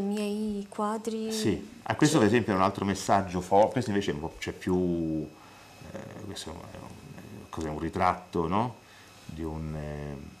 miei quadri. Sì, a questo per esempio è un altro messaggio forte, questo invece c'è più, eh, questo è un, un ritratto, no? Di un... Eh,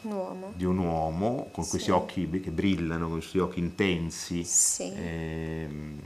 un uomo. di un uomo con sì. questi occhi che brillano, con questi occhi intensi sì. ehm,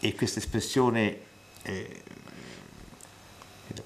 e questa espressione eh,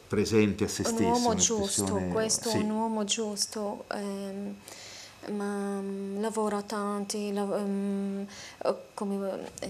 presente a se stesso. Un uomo giusto, questo è un uomo giusto. Ehm, ma um, lavora tanti, la, um, come, eh,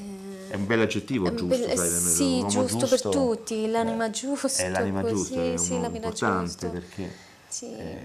è un bel aggettivo giusto, bel, sai, sì, giusto, giusto, per tutti, l'anima giusta. È l'anima giusta, è sì, importante giusto. perché sì. eh,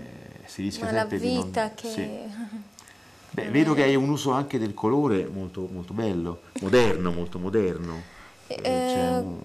si rischia Ma sempre la vita non... che... Sì. Beh, vedo che hai un uso anche del colore molto, molto bello, moderno, molto moderno. Eh, eh un...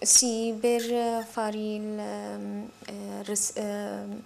sì, per fare il, uh, res, il,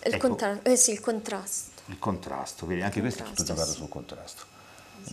ecco, contra eh, sì, il contrasto. Il contrasto, vedi, anche questo è tutto giocato sul contrasto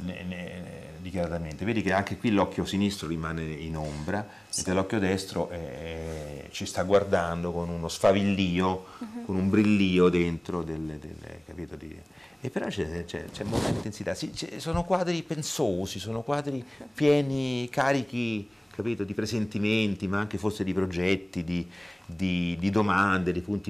ne, ne, dichiaratamente. Vedi che anche qui l'occhio sinistro rimane in ombra, sì. mentre l'occhio destro eh, ci sta guardando con uno sfavillio, uh -huh. con un brillio dentro, delle, delle, capito? Di, e però c'è, molta intensità. Sì, sono quadri pensosi, sono quadri pieni, carichi capito, di presentimenti, ma anche forse di progetti, di, di, di domande, di punti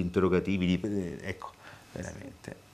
interrogativi. Di, eh, ecco, veramente.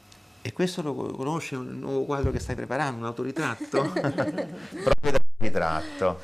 E questo lo conosce un nuovo quadro che stai preparando, un autoritratto? Proprio da ritratto.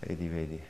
Vedi, vedi.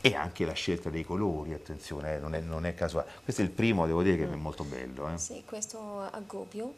e anche la scelta dei colori, attenzione, eh, non, è, non, è, casuale. Questo è il primo, devo dire che è molto bello. Eh. Sì, questo a Gubbio.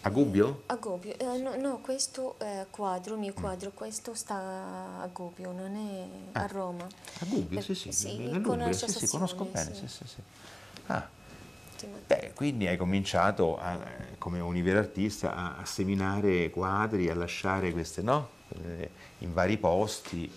A Gubbio? A Gubbio, eh, no, no, questo eh, quadro, mio quadro, questo sta a Gubbio, non è a ah, Roma. A Gubbio, sì, sì, sì, sì, sì, conosco bene, sì, sì, sì. Ah. Beh, quindi hai cominciato a, come un vero artista a, a, seminare quadri, a lasciare queste, no? Eh, in vari posti.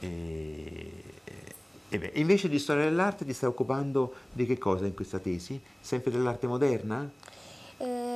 E, e beh, invece di storia dell'arte ti stai occupando di che cosa in questa tesi? Sempre dell'arte moderna? Eh,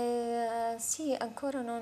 sì, ancora non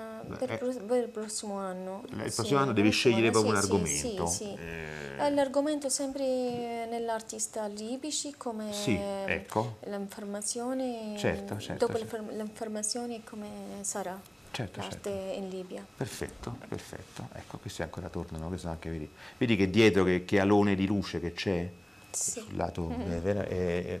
per, eh, per, il prossimo anno. Il prossimo sì, anno devi scegliere proprio sì, un argomento. Sì, sì. Eh. L'argomento sempre nell'artista libici come sì, ecco. l'informazione, certo, certo, dopo certo. l'informazione come sarà certo, l'arte certo. in Libia. Perfetto, perfetto. Ecco, questi ancora tornano, anche vedi. Vedi che dietro che, che alone di luce che c'è? Sì. Sul lato mm è, è, è,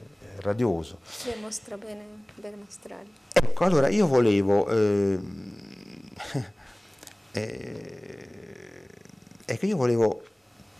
radioso. Si mostra bene per mostrare. Ecco, allora io volevo... Eh, eh, ecco, io volevo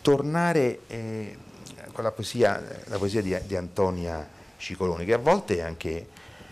tornare eh, con la poesia, la poesia di, di, Antonia Cicoloni, che a volte è anche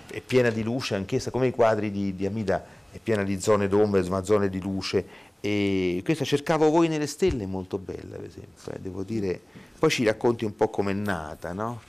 è piena di luce, anch'essa come i quadri di, di Amida, è piena di zone d'ombra, ma zone di luce. E questa cercavo voi nelle stelle, molto bella, per esempio, eh, devo dire. Poi ci racconti un po' com'è nata, no?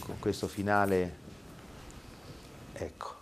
con questo finale, ecco.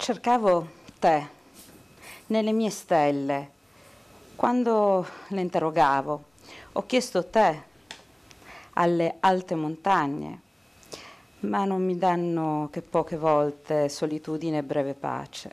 Cercavo te nelle mie stelle. Quando le interrogavo, ho chiesto te alle alte montagne, ma non mi danno che poche volte solitudine e breve pace,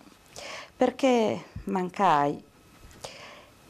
perché mancai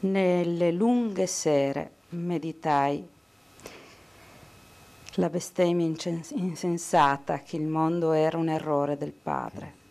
nelle lunghe sere, meditai la bestemmia insensata che il mondo era un errore del padre.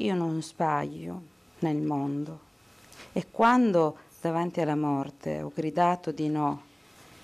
Io non sbaglio nel mondo. E quando davanti alla morte ho gridato di no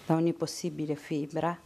da ogni possibile fibra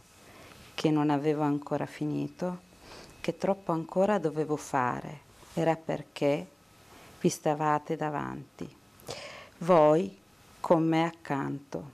che non avevo ancora finito, che troppo ancora dovevo fare, era perché vi stavate davanti, voi con me accanto,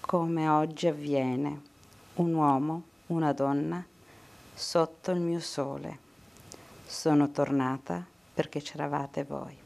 come oggi avviene un uomo, una donna, sotto il mio sole. Sono tornata perché c'eravate voi.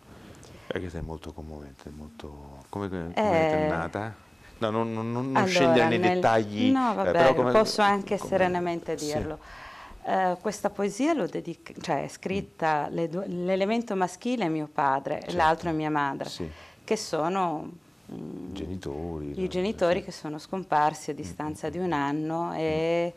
È che sei molto commovente, molto... come, come eh... è nata? No, non, non, non allora, scendere nei nel... dettagli. No, vabbè, eh, come... posso anche come... serenamente dirlo. Sì. Uh, questa poesia l'ho dedica- cioè, è scritta, mm. l'elemento maschile è mio padre, certo. l'altro è mia madre, sì. che sono Mm. genitori, i genitori sì. che sono scomparsi a mm, distanza mm. di un anno e,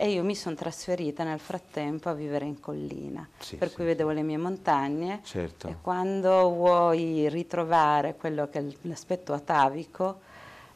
e io mi sono trasferita nel frattempo a vivere in collina, sì, per sì, cui vedevo le mie montagne certo. e quando vuoi ritrovare quello che è l'aspetto atavico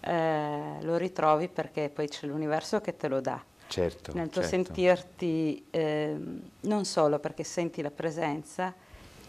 eh, lo ritrovi perché poi c'è l'universo che te lo dà. Certo, nel tuo certo. sentirti eh, non solo perché senti la presenza,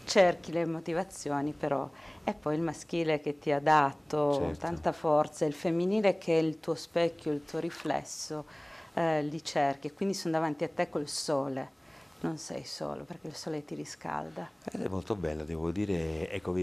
cerchi le motivazioni però è poi il maschile che ti ha dato certo. tanta forza, il femminile che è il tuo specchio, il tuo riflesso, eh, li cerchi e quindi sono davanti a te col sole. Non sei solo perché il sole ti riscalda. Ed è molto bella, devo dire, ecco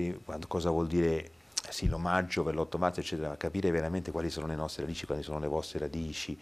cosa vuol dire sì, l'omaggio per l'8 marzo, eccetera, capire veramente quali sono le nostre radici, quali sono le vostre radici,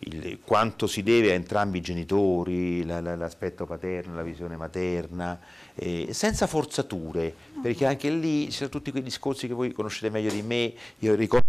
il, quanto si deve a entrambi i genitori, la, la, l'aspetto paterno, la visione materna, eh, senza forzature, perché anche lì ci sono tutti quei discorsi che voi conoscete meglio di me, io ricordo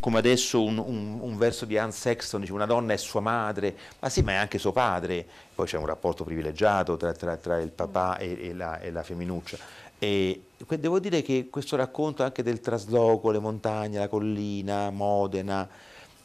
come adesso un, un, un, verso di Hans Sexton dice una donna è sua madre, ma sì, ma è anche suo padre, poi c'è un rapporto privilegiato tra, tra, tra il papà e, e, la, e la femminuccia. E devo dire che questo racconto anche del trasloco, le montagne, la collina, Modena,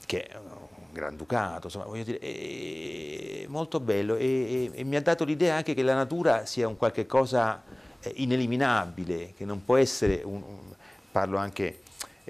che è un granducato, insomma, voglio dire, è molto bello. E, e, e mi ha dato l'idea anche che la natura sia un qualche cosa eh, ineliminabile, che non può essere, un, un, parlo anche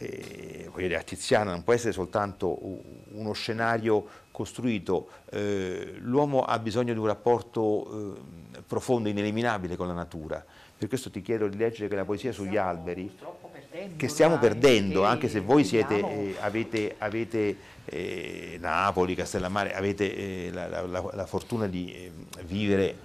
eh, dire, a Tiziana, non può essere soltanto uno scenario costruito, eh, l'uomo ha bisogno di un rapporto eh, profondo, ineliminabile con la natura, per questo ti chiedo di leggere la poesia sugli stiamo alberi, che stiamo perdendo, anche se voi siete, eh, avete, avete eh, Napoli, Castellammare, avete eh, la, la, la, fortuna di vivere,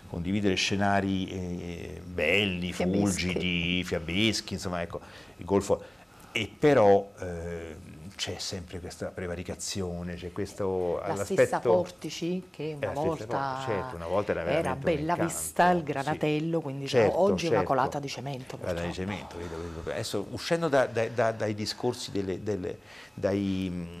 condividere scenari eh, belli, fulgidi, fiabeschi, insomma ecco, il Golfo e però eh, c'è sempre questa prevaricazione, c'è questo La stessa Portici che una, volta, certo, una volta, era, era bella vista il granatello, sì. quindi certo, oggi certo. è una colata di cemento. Di cemento Adesso, uscendo da, da, dai discorsi, delle, delle, dai,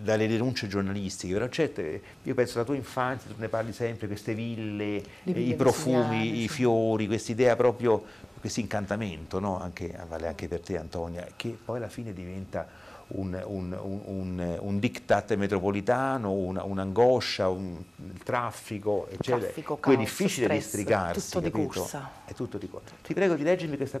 dalle denunce giornalistiche, però certo, io penso alla tua infanzia, tu ne parli sempre, queste ville, i profumi, i fiori, questa idea proprio, questo incantamento, no? anche, vale anche per te Antonia, che poi alla fine diventa un, un, un, un, diktat metropolitano, un'angoscia, un, il traffico, eccetera. Traffico, Cui è difficile stress, districarsi. Tutto capito? di corsa. È tutto di corsa. Ti prego di leggermi questo,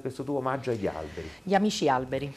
questo tuo omaggio agli alberi. Gli amici alberi.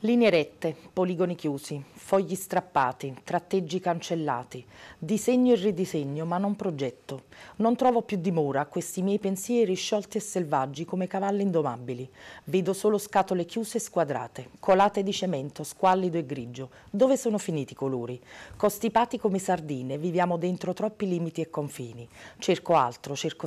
Linee rette, poligoni chiusi, fogli strappati, tratteggi cancellati, disegno e ridisegno, ma non progetto. Non trovo più dimora a questi miei pensieri sciolti e selvaggi come cavalli indomabili. Vedo solo scatole chiuse e squadrate, colate di cemento, squallido e grigio. Dove sono finiti i colori? Costipati come sardine, viviamo dentro troppi limiti e confini. Cerco altro, cerco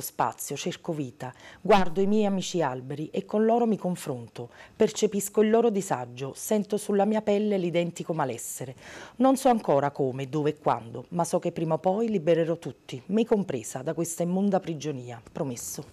spazio, cerco vita. Guardo i miei amici alberi e con loro mi confronto. Percepisco il loro disagio, sento sulla mia pelle l'identico malessere. Non so ancora come, dove e quando, ma so che prima o poi libererò tutti, me compresa, da questa immonda prigionia. Promesso.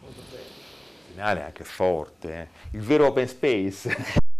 Il finale anche forte, eh? il vero open space.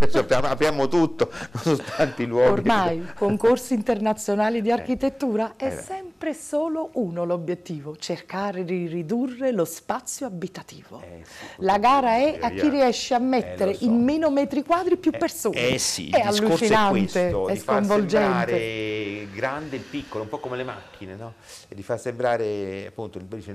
apriamo tutto, non sono tanti luoghi. Ormai, concorsi internazionali di architettura, è sempre solo uno l'obiettivo, cercare di ridurre lo spazio abitativo. Eh, La gara è a chi riesce a mettere eh, in meno metri quadri più persone. Eh, sì, è il allucinante, è, questo, è di far sconvolgente. grande il piccolo, un po' come le macchine, no? E di far sembrare appunto il,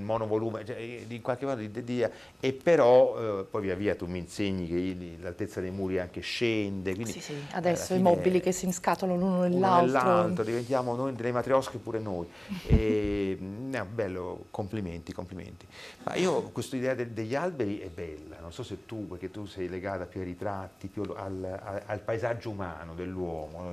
monovolume, cioè, in qualche modo, di, di, e però eh, poi via via tu mi insegni che l'altezza dei muri è anche scende. Quindi, sì, sì. Adesso i mobili che si inscatolano l'uno nell'altro. Diventiamo noi delle matriosche pure noi. E, no, bello, complimenti, complimenti. Ma io questa idea de, degli alberi è bella, non so se tu, perché tu sei legata più ai ritratti, più al, al, al paesaggio umano dell'uomo, no?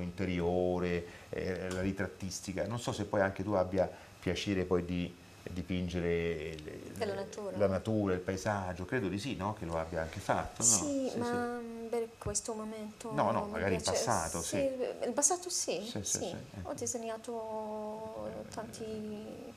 interiore, eh, la ritrattistica, non so se poi anche tu abbia piacere poi di dipingere la natura. la natura, il paesaggio, credo di sì, no? Che lo abbia anche fatto. No? Sì, ma per questo momento... No, no, magari in passato, sì. In passato sì, Sì, sì, sì. sì, ecco. Ho disegnato tanti...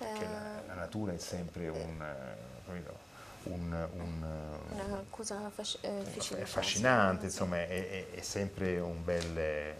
Eh, la, la natura è sempre un, eh, capito, un, un, eh, una cosa fasc- eh, fare, affascinante, sì. insomma, è, è- sempre un bel, eh,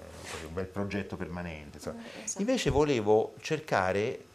un bel progetto permanente. Eh, esatto. Invece volevo cercare, eh,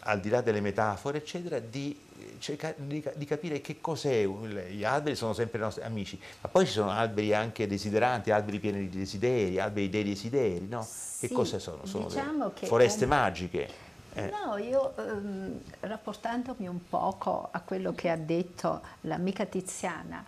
al di là delle metafore, eccetera, di, eh, cercare di, di capire che cos'è. Gli alberi sono sempre i nostri amici, ma poi ci sono alberi anche desideranti, alberi pieni di desideri, alberi dei desideri, no? Che Sì, cosa sono? Sono diciamo che foreste come- magiche. Eh, No, io ehm, rapportandomi un poco a quello che ha detto l'amica Tiziana,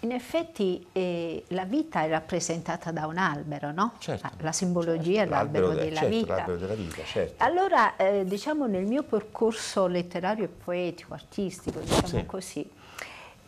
in effetti eh, la vita è rappresentata da un albero, no? Certo, La simbologia è l'albero de- della certo, vita. l'albero della vita, certo. Allora, eh, diciamo nel mio percorso letterario e poetico, artistico, diciamo Sì. così,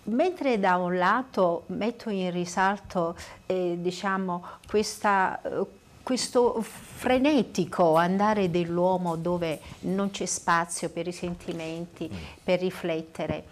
mentre da un lato metto in risalto eh, diciamo, questa, eh, questo frenetico andare dell'uomo dove non c'è spazio per i sentimenti, per riflettere,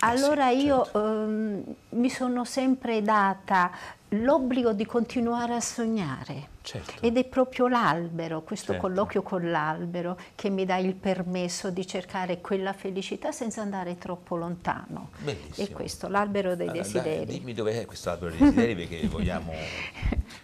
allora io ehm, mi sono sempre data l'obbligo di continuare a sognare. Certo. Ed è proprio l'albero, questo Certo. colloquio con l'albero, che mi dà il permesso di cercare quella felicità senza andare troppo lontano. Bellissimo. E questo, l'albero dei dai, desideri. dimmi dov'è questo albero dei desideri perché vogliamo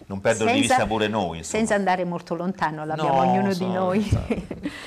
non perdere di vista pure noi. insomma. Senza andare molto lontano, l'abbiamo No, ognuno so, di noi. so.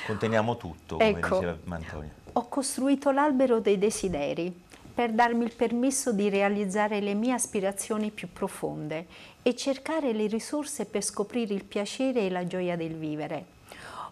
Conteniamo tutto, come Ecco. diceva Antonio. Ho costruito l'albero dei desideri per darmi il permesso di realizzare le mie aspirazioni più profonde e cercare le risorse per scoprire il piacere e la gioia del vivere.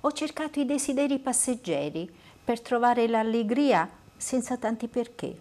Ho cercato i desideri passeggeri per trovare l'allegria senza tanti perché.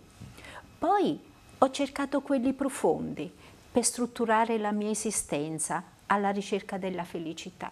Poi ho cercato quelli profondi per strutturare la mia esistenza alla ricerca della felicità.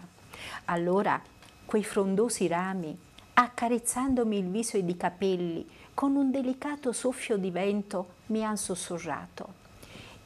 Allora, quei frondosi rami, accarezzandomi il viso ed i capelli, con un delicato soffio di vento mi han sussurrato.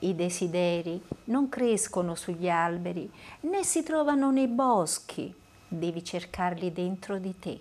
I desideri non crescono sugli alberi, né si trovano nei boschi, devi cercarli dentro di te.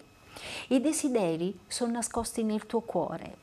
I desideri sono nascosti nel tuo cuore,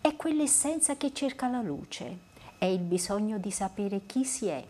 è quell'essenza che cerca la luce, è il bisogno di sapere chi si è,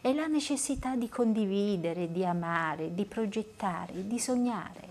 è la necessità di condividere, di amare, di progettare, di sognare.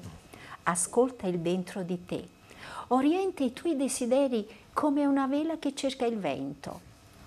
Ascolta il dentro di te. Orienta i tuoi desideri come una vela che cerca il vento.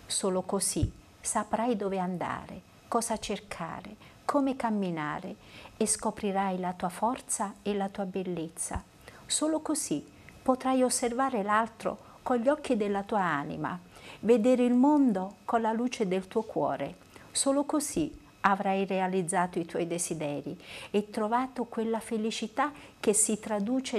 Solo così saprai dove andare, cosa cercare, come camminare e scoprirai la tua forza e la tua bellezza. Solo così potrai osservare l'altro con gli occhi della tua anima, vedere il mondo con la luce del tuo cuore. Solo così avrai realizzato i tuoi desideri e trovato quella felicità che si traduce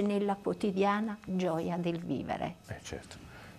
nella quotidiana gioia del vivere. Eh certo,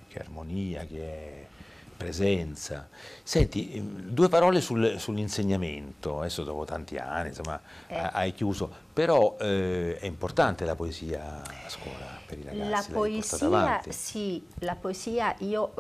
che armonia, che presenza. Senti, ehm, due parole sul, sull'insegnamento, adesso dopo tanti anni, insomma, eh. hai chiuso, però eh, è importante la poesia a scuola per i ragazzi? La poesia, sì, la poesia io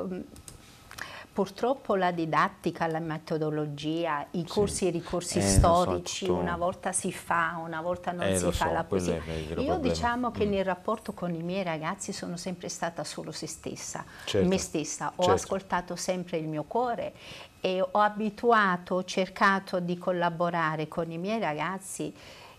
Purtroppo la didattica, la metodologia, i corsi sì. e i ricorsi eh, storici, so, una volta si fa, una volta non eh, si fa so, la poesia. Io problema. diciamo che mm. nel rapporto con i miei ragazzi sono sempre stata solo se stessa, certo. me stessa. Ho certo. ascoltato sempre il mio cuore e ho abituato, ho cercato di collaborare con i miei ragazzi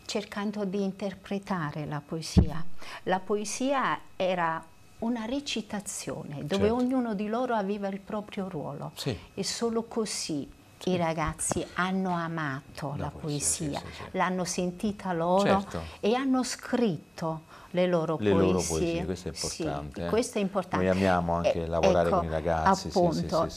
cercando di interpretare la poesia. La poesia era una recitazione dove certo. ognuno di loro aveva il proprio ruolo sì. e solo così sì. i ragazzi hanno amato la, la poesia, poesia sì, l'hanno sentita loro certo. e hanno scritto le loro le poesie. Loro poesie. Questo è importante. Sì, eh? questo è importante. Noi amiamo anche eh, lavorare ecco, con i ragazzi. Appunto,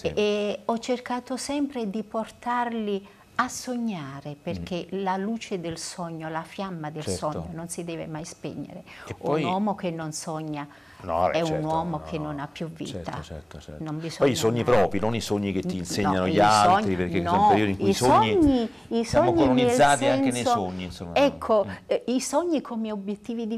e ho cercato sempre di portarli a sognare perché mm. la luce del sogno, la fiamma del certo. sogno non si deve mai spegnere. Poi, Un uomo che non sogna No, è certo, un uomo no, che non ha più vita. Certo, certo, certo. Poi i sogni mai. propri, non i sogni che ti insegnano no, gli altri, sogni, perché no, sono periodi in cui i sogni, sogni, i siamo colonizzati senso, anche nei sogni. Insomma. Ecco, mm. eh, i sogni come obiettivi di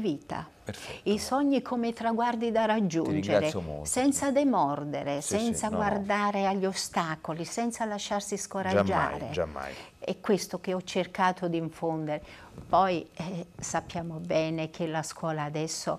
vita. Perfetto. I sogni come traguardi da raggiungere, senza demordere, sì, senza sì, guardare agli ostacoli, senza lasciarsi scoraggiare. Giammai, giammai. È questo che ho cercato di infondere. Poi eh, sappiamo bene che la scuola adesso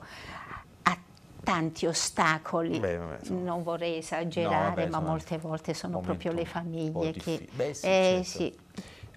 tanti ostacoli, Beh, non vorrei esagerare, no, vabbè, ma molte volte sono proprio le famiglie che... Beh, sì, eh, certo. sì.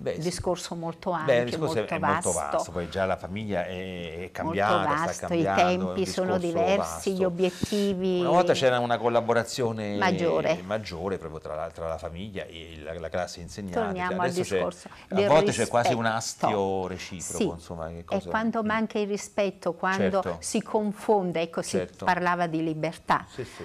Beh, discorso molto ampio, Beh, discorso molto, è, vasto. molto vasto, poi già la famiglia è, cambiata, molto vasto, i tempi sono diversi, vasto. gli obiettivi... Una volta c'era una collaborazione maggiore, maggiore proprio tra, tra la famiglia e la, la classe insegnante. Torniamo al discorso A volte c'è quasi un astio reciproco, sì. insomma. Cosa... E quando manca il rispetto, quando certo. si confonde, ecco, certo. si parlava di libertà, sì, sì.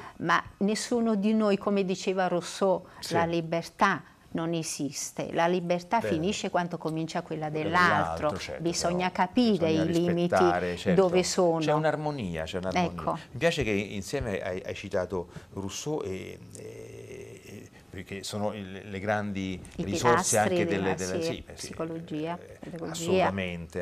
ma nessuno di noi, come diceva Rousseau, la libertà non esiste. La libertà Bene. finisce quando comincia quella dell'altro. Certo, bisogna capire bisogna i limiti certo. dove sono. C'è un'armonia. Un ecco. Mi piace che insieme hai, hai citato Rousseau e, e, perché sono le grandi I risorse anche delle, delle sì, sì, psicologia, eh, assolutamente,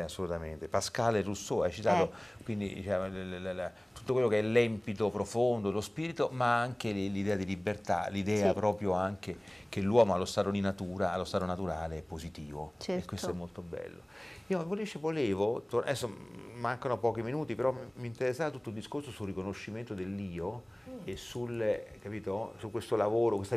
assolutamente. Pascal e Rousseau hai citato eh. quindi diciamo, la, la, tutto quello che è l'empito profondo, lo spirito, ma anche l'idea di libertà, l'idea sì. proprio anche che l'uomo allo stato di natura, allo stato naturale è positivo certo. e questo è molto bello. Io invece volevo, adesso mancano pochi minuti, però mi interessava tutto il discorso sul riconoscimento dell'io mm. e sul, capito, su questo lavoro, questa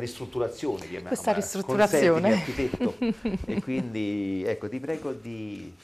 ristrutturazione, chiamiamola, questa ristrutturazione. architetto. e quindi ecco, ti prego di,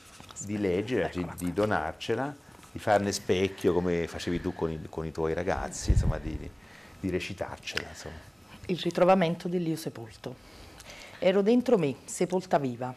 di leggere, di, di, donarcela, di farne specchio come facevi tu con i, con i tuoi ragazzi, insomma, di, di recitarcela. Insomma il ritrovamento dell'io sepolto. Ero dentro me, sepolta viva,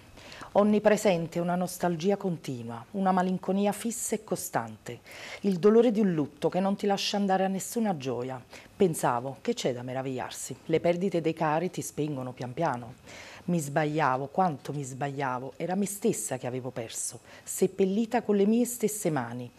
onnipresente una nostalgia continua, una malinconia fissa e costante, il dolore di un lutto che non ti lascia andare a nessuna gioia. Pensavo, che c'è da meravigliarsi? Le perdite dei cari ti spengono pian piano. Mi sbagliavo, quanto mi sbagliavo, era me stessa che avevo perso, seppellita con le mie stesse mani.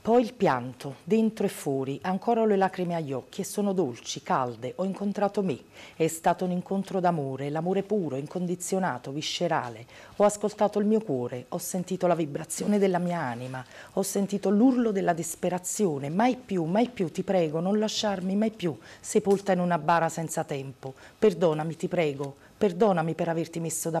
Poi il pianto, dentro e fuori, ancora le lacrime agli occhi e sono dolci, calde, ho incontrato me. È stato un incontro d'amore, l'amore puro, incondizionato, viscerale. Ho ascoltato il mio cuore, ho sentito la vibrazione della mia anima, ho sentito l'urlo della disperazione. Mai più, mai più, ti prego, non lasciarmi mai più, sepolta in una bara senza tempo. Perdonami, ti prego, Perdonami per averti messo da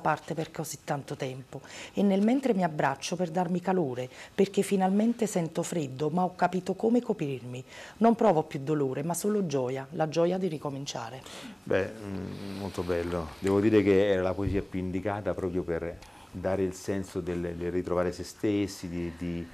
parte per così tanto tempo e nel mentre mi abbraccio per darmi calore, perché finalmente sento freddo, ma ho capito come coprirmi. Non provo più dolore, ma solo gioia, la gioia di ricominciare. Beh, mm, molto bello. Devo dire che era la poesia più indicata proprio per dare il senso del, del ritrovare se stessi, di, di,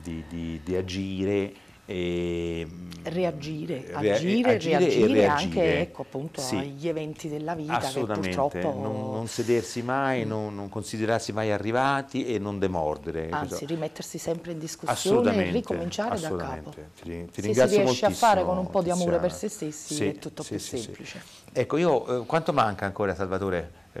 di, di agire e reagire, rea- agire, agire reagire, reagire. anche ecco, appunto, Sì. agli eventi della vita che Assolutamente, purtroppo non, non sedersi mai, non, non considerarsi mai arrivati e non demordere. anzi Questo- rimettersi sempre in discussione e ricominciare da capo. Ti, ti Se si riesce a fare con un po' di amore Tiziana. per se stessi Sì, è tutto sì, più semplice. Ecco, io, eh, quanto manca ancora Salvatore? Eh,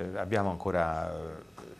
abbiamo ancora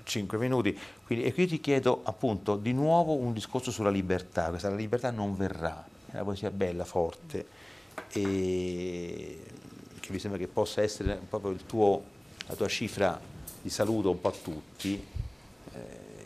5 minuti, quindi, e qui ti chiedo appunto di nuovo un discorso sulla libertà, questa la libertà non verrà, è una poesia bella, forte, e che mi sembra che possa essere proprio il tuo, la tua cifra di saluto un po' a tutti, eh,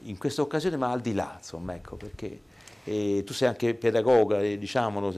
in questa occasione, ma al di là, insomma, ecco, perché eh, tu sei anche pedagoga, eh, diciamolo,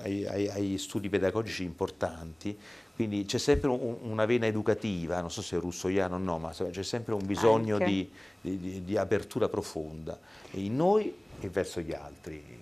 hai, hai- hai studi pedagogici importanti, quindi c'è sempre un- una vena educativa, non so se è russoiano o no, ma c'è sempre un bisogno di- di- di apertura profonda in noi e verso gli altri.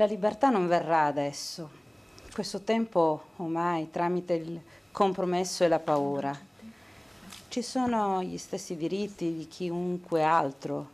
La libertà non verrà adesso. Questo tempo ormai tramite il compromesso e la paura. Ci sono gli stessi diritti di chiunque altro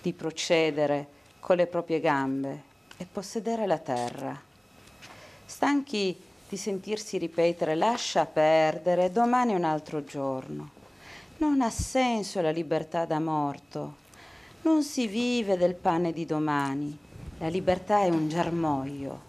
di procedere con le proprie gambe e possedere la terra. Stanchi di sentirsi ripetere lascia perdere, domani è un altro giorno. Non ha senso la libertà da morto. Non si vive del pane di domani. La libertà è un germoglio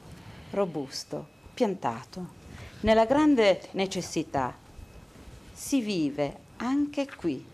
robusto, piantato, nella grande necessità. Si vive anche qui.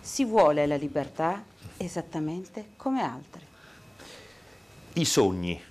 Si vuole la libertà esattamente come altri. I sogni.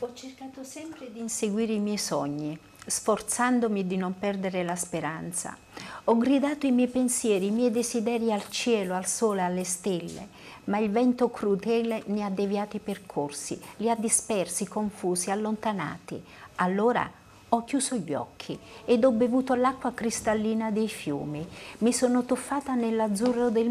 Ho cercato sempre di inseguire i miei sogni, sforzandomi di non perdere la speranza. Ho gridato i miei pensieri, i miei desideri al cielo, al sole, alle stelle, ma il vento crudele ne ha deviato i percorsi, li ha dispersi, confusi, allontanati. Allora ho chiuso gli occhi ed ho bevuto l'acqua cristallina dei fiumi. Mi sono tuffata nell'azzurro del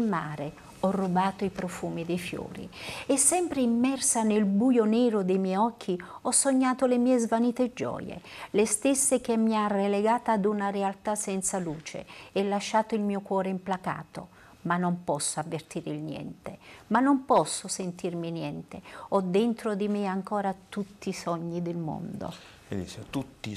mare, ho rubato i profumi dei fiori e sempre immersa nel buio nero dei miei occhi ho sognato le mie svanite gioie, le stesse che mi ha relegata ad una realtà senza luce e lasciato il mio cuore implacato. Ma non posso avvertire il niente, ma non posso sentirmi niente. Ho dentro di me ancora tutti i sogni del mondo. Benissimo, tutti i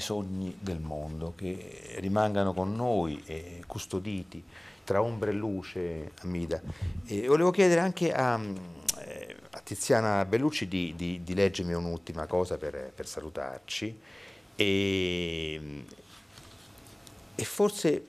sogni del mondo che rimangano con noi e custoditi tra ombra e luce, Amida. E volevo chiedere anche a, eh, a Tiziana Bellucci di, di- di leggermi un'ultima cosa per, per salutarci e, e forse,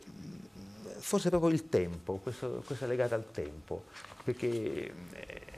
forse proprio il tempo, questo, questo è legato al tempo, perché eh,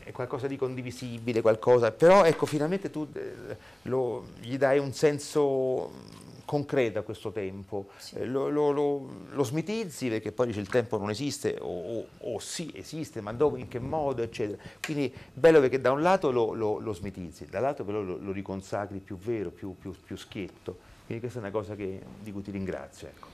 è qualcosa di condivisibile, qualcosa, però ecco, finalmente tu eh, lo- gli dai un senso concreto a questo tempo, Eh, lo, lo- lo- smitizzi perché poi dice il tempo non esiste o, o- o sì esiste, ma dove, in che modo, eccetera. Quindi bello perché da un lato lo, lo, lo smitizzi, dall'altro però lo, lo riconsacri più vero, più, più, più schietto. Quindi questa è una cosa che- di cui ti ringrazio. Ecco.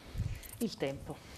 Il tempo.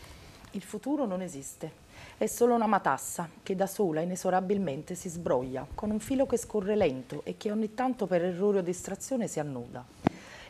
Il futuro non esiste. È solo una matassa che da sola inesorabilmente si sbroglia con un filo che scorre lento e che ogni tanto per errore o distrazione si annuda.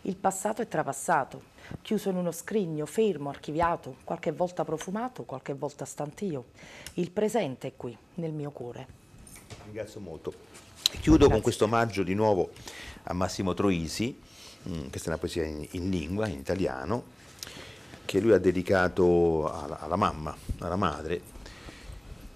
Il passato è trapassato, chiuso in uno scrigno, fermo, archiviato, qualche volta profumato, qualche volta stantio. Il presente è qui, nel mio cuore. Ringrazio molto. Chiudo con questo omaggio di nuovo a Massimo Troisi, mm, questa è una poesia in, in lingua, in italiano, che lui ha dedicato alla, alla mamma, alla madre,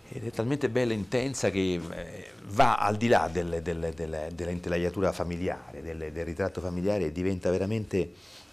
ed è talmente bella e intensa che eh, va al di là del- del- del- della intelaiatura familiare, del, ritratto familiare e diventa veramente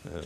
eh,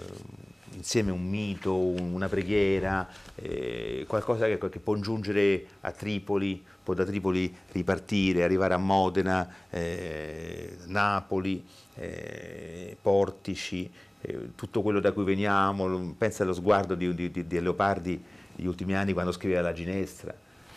insieme un mito, un- una preghiera, eh, qualcosa che, che può giungere a Tripoli, può da Tripoli ripartire, arrivare a Modena, eh, Napoli, eh, Portici, eh, tutto quello da cui veniamo, pensa allo sguardo di, di, di- di Leopardi negli ultimi anni quando scriveva la ginestra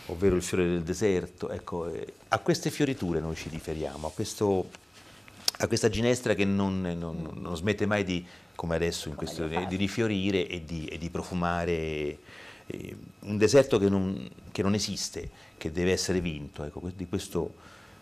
ovvero il fiore del deserto. Ecco, eh, a queste fioriture noi ci riferiamo, a, questo- a questa ginestra che non, non- non smette mai di come adesso in Come questo, di rifiorire e di, e di profumare eh, un deserto che non, che non esiste, che deve essere vinto, ecco, di questo,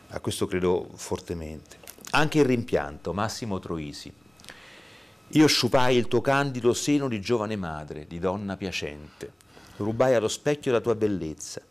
a questo credo fortemente. Anche il rimpianto, Massimo Troisi. Io sciupai il tuo candido seno di giovane madre, di donna piacente, rubai allo specchio la tua bellezza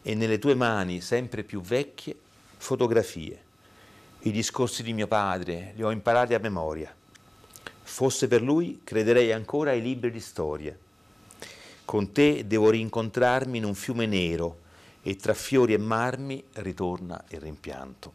e nelle tue mani, sempre più vecchie, fotografie. I discorsi di mio padre li ho imparati a memoria. Fosse per lui, crederei ancora ai libri di storia. Con te devo rincontrarmi in un fiume nero e tra fiori e marmi ritorna il rimpianto.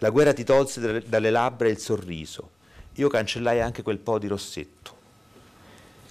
La guerra ti tolse dalle labbra il sorriso. Io cancellai anche quel po' di rossetto.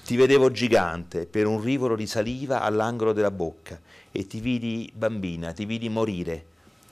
Ti vedevo gigante per un rivolo di saliva all'angolo della bocca e ti vidi bambina, ti vidi morire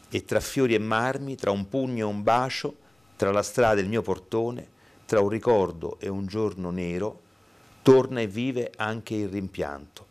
e tra fiori e marmi, tra un pugno e un bacio, tra la strada e il mio portone, tra un ricordo e un giorno nero, torna e vive anche il rimpianto.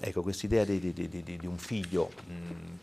Ecco, quest'idea di, di, di, di, un figlio, mh,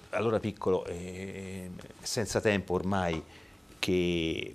allora piccolo, eh, senza tempo ormai, che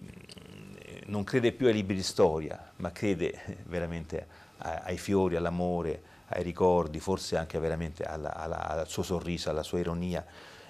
non crede più ai libri di storia, ma crede veramente ai fiori, all'amore, ai ricordi, forse anche veramente alla, alla, al suo sorriso, alla sua ironia,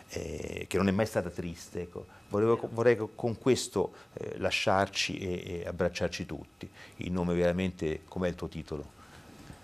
eh, che non è mai stata triste. Ecco. Volevo, vorrei con questo eh, lasciarci e, e abbracciarci tutti, in nome veramente, com'è il tuo titolo?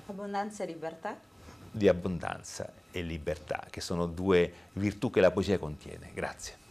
Abbondanza e libertà? Di abbondanza e libertà, che sono due virtù che la poesia contiene. Grazie.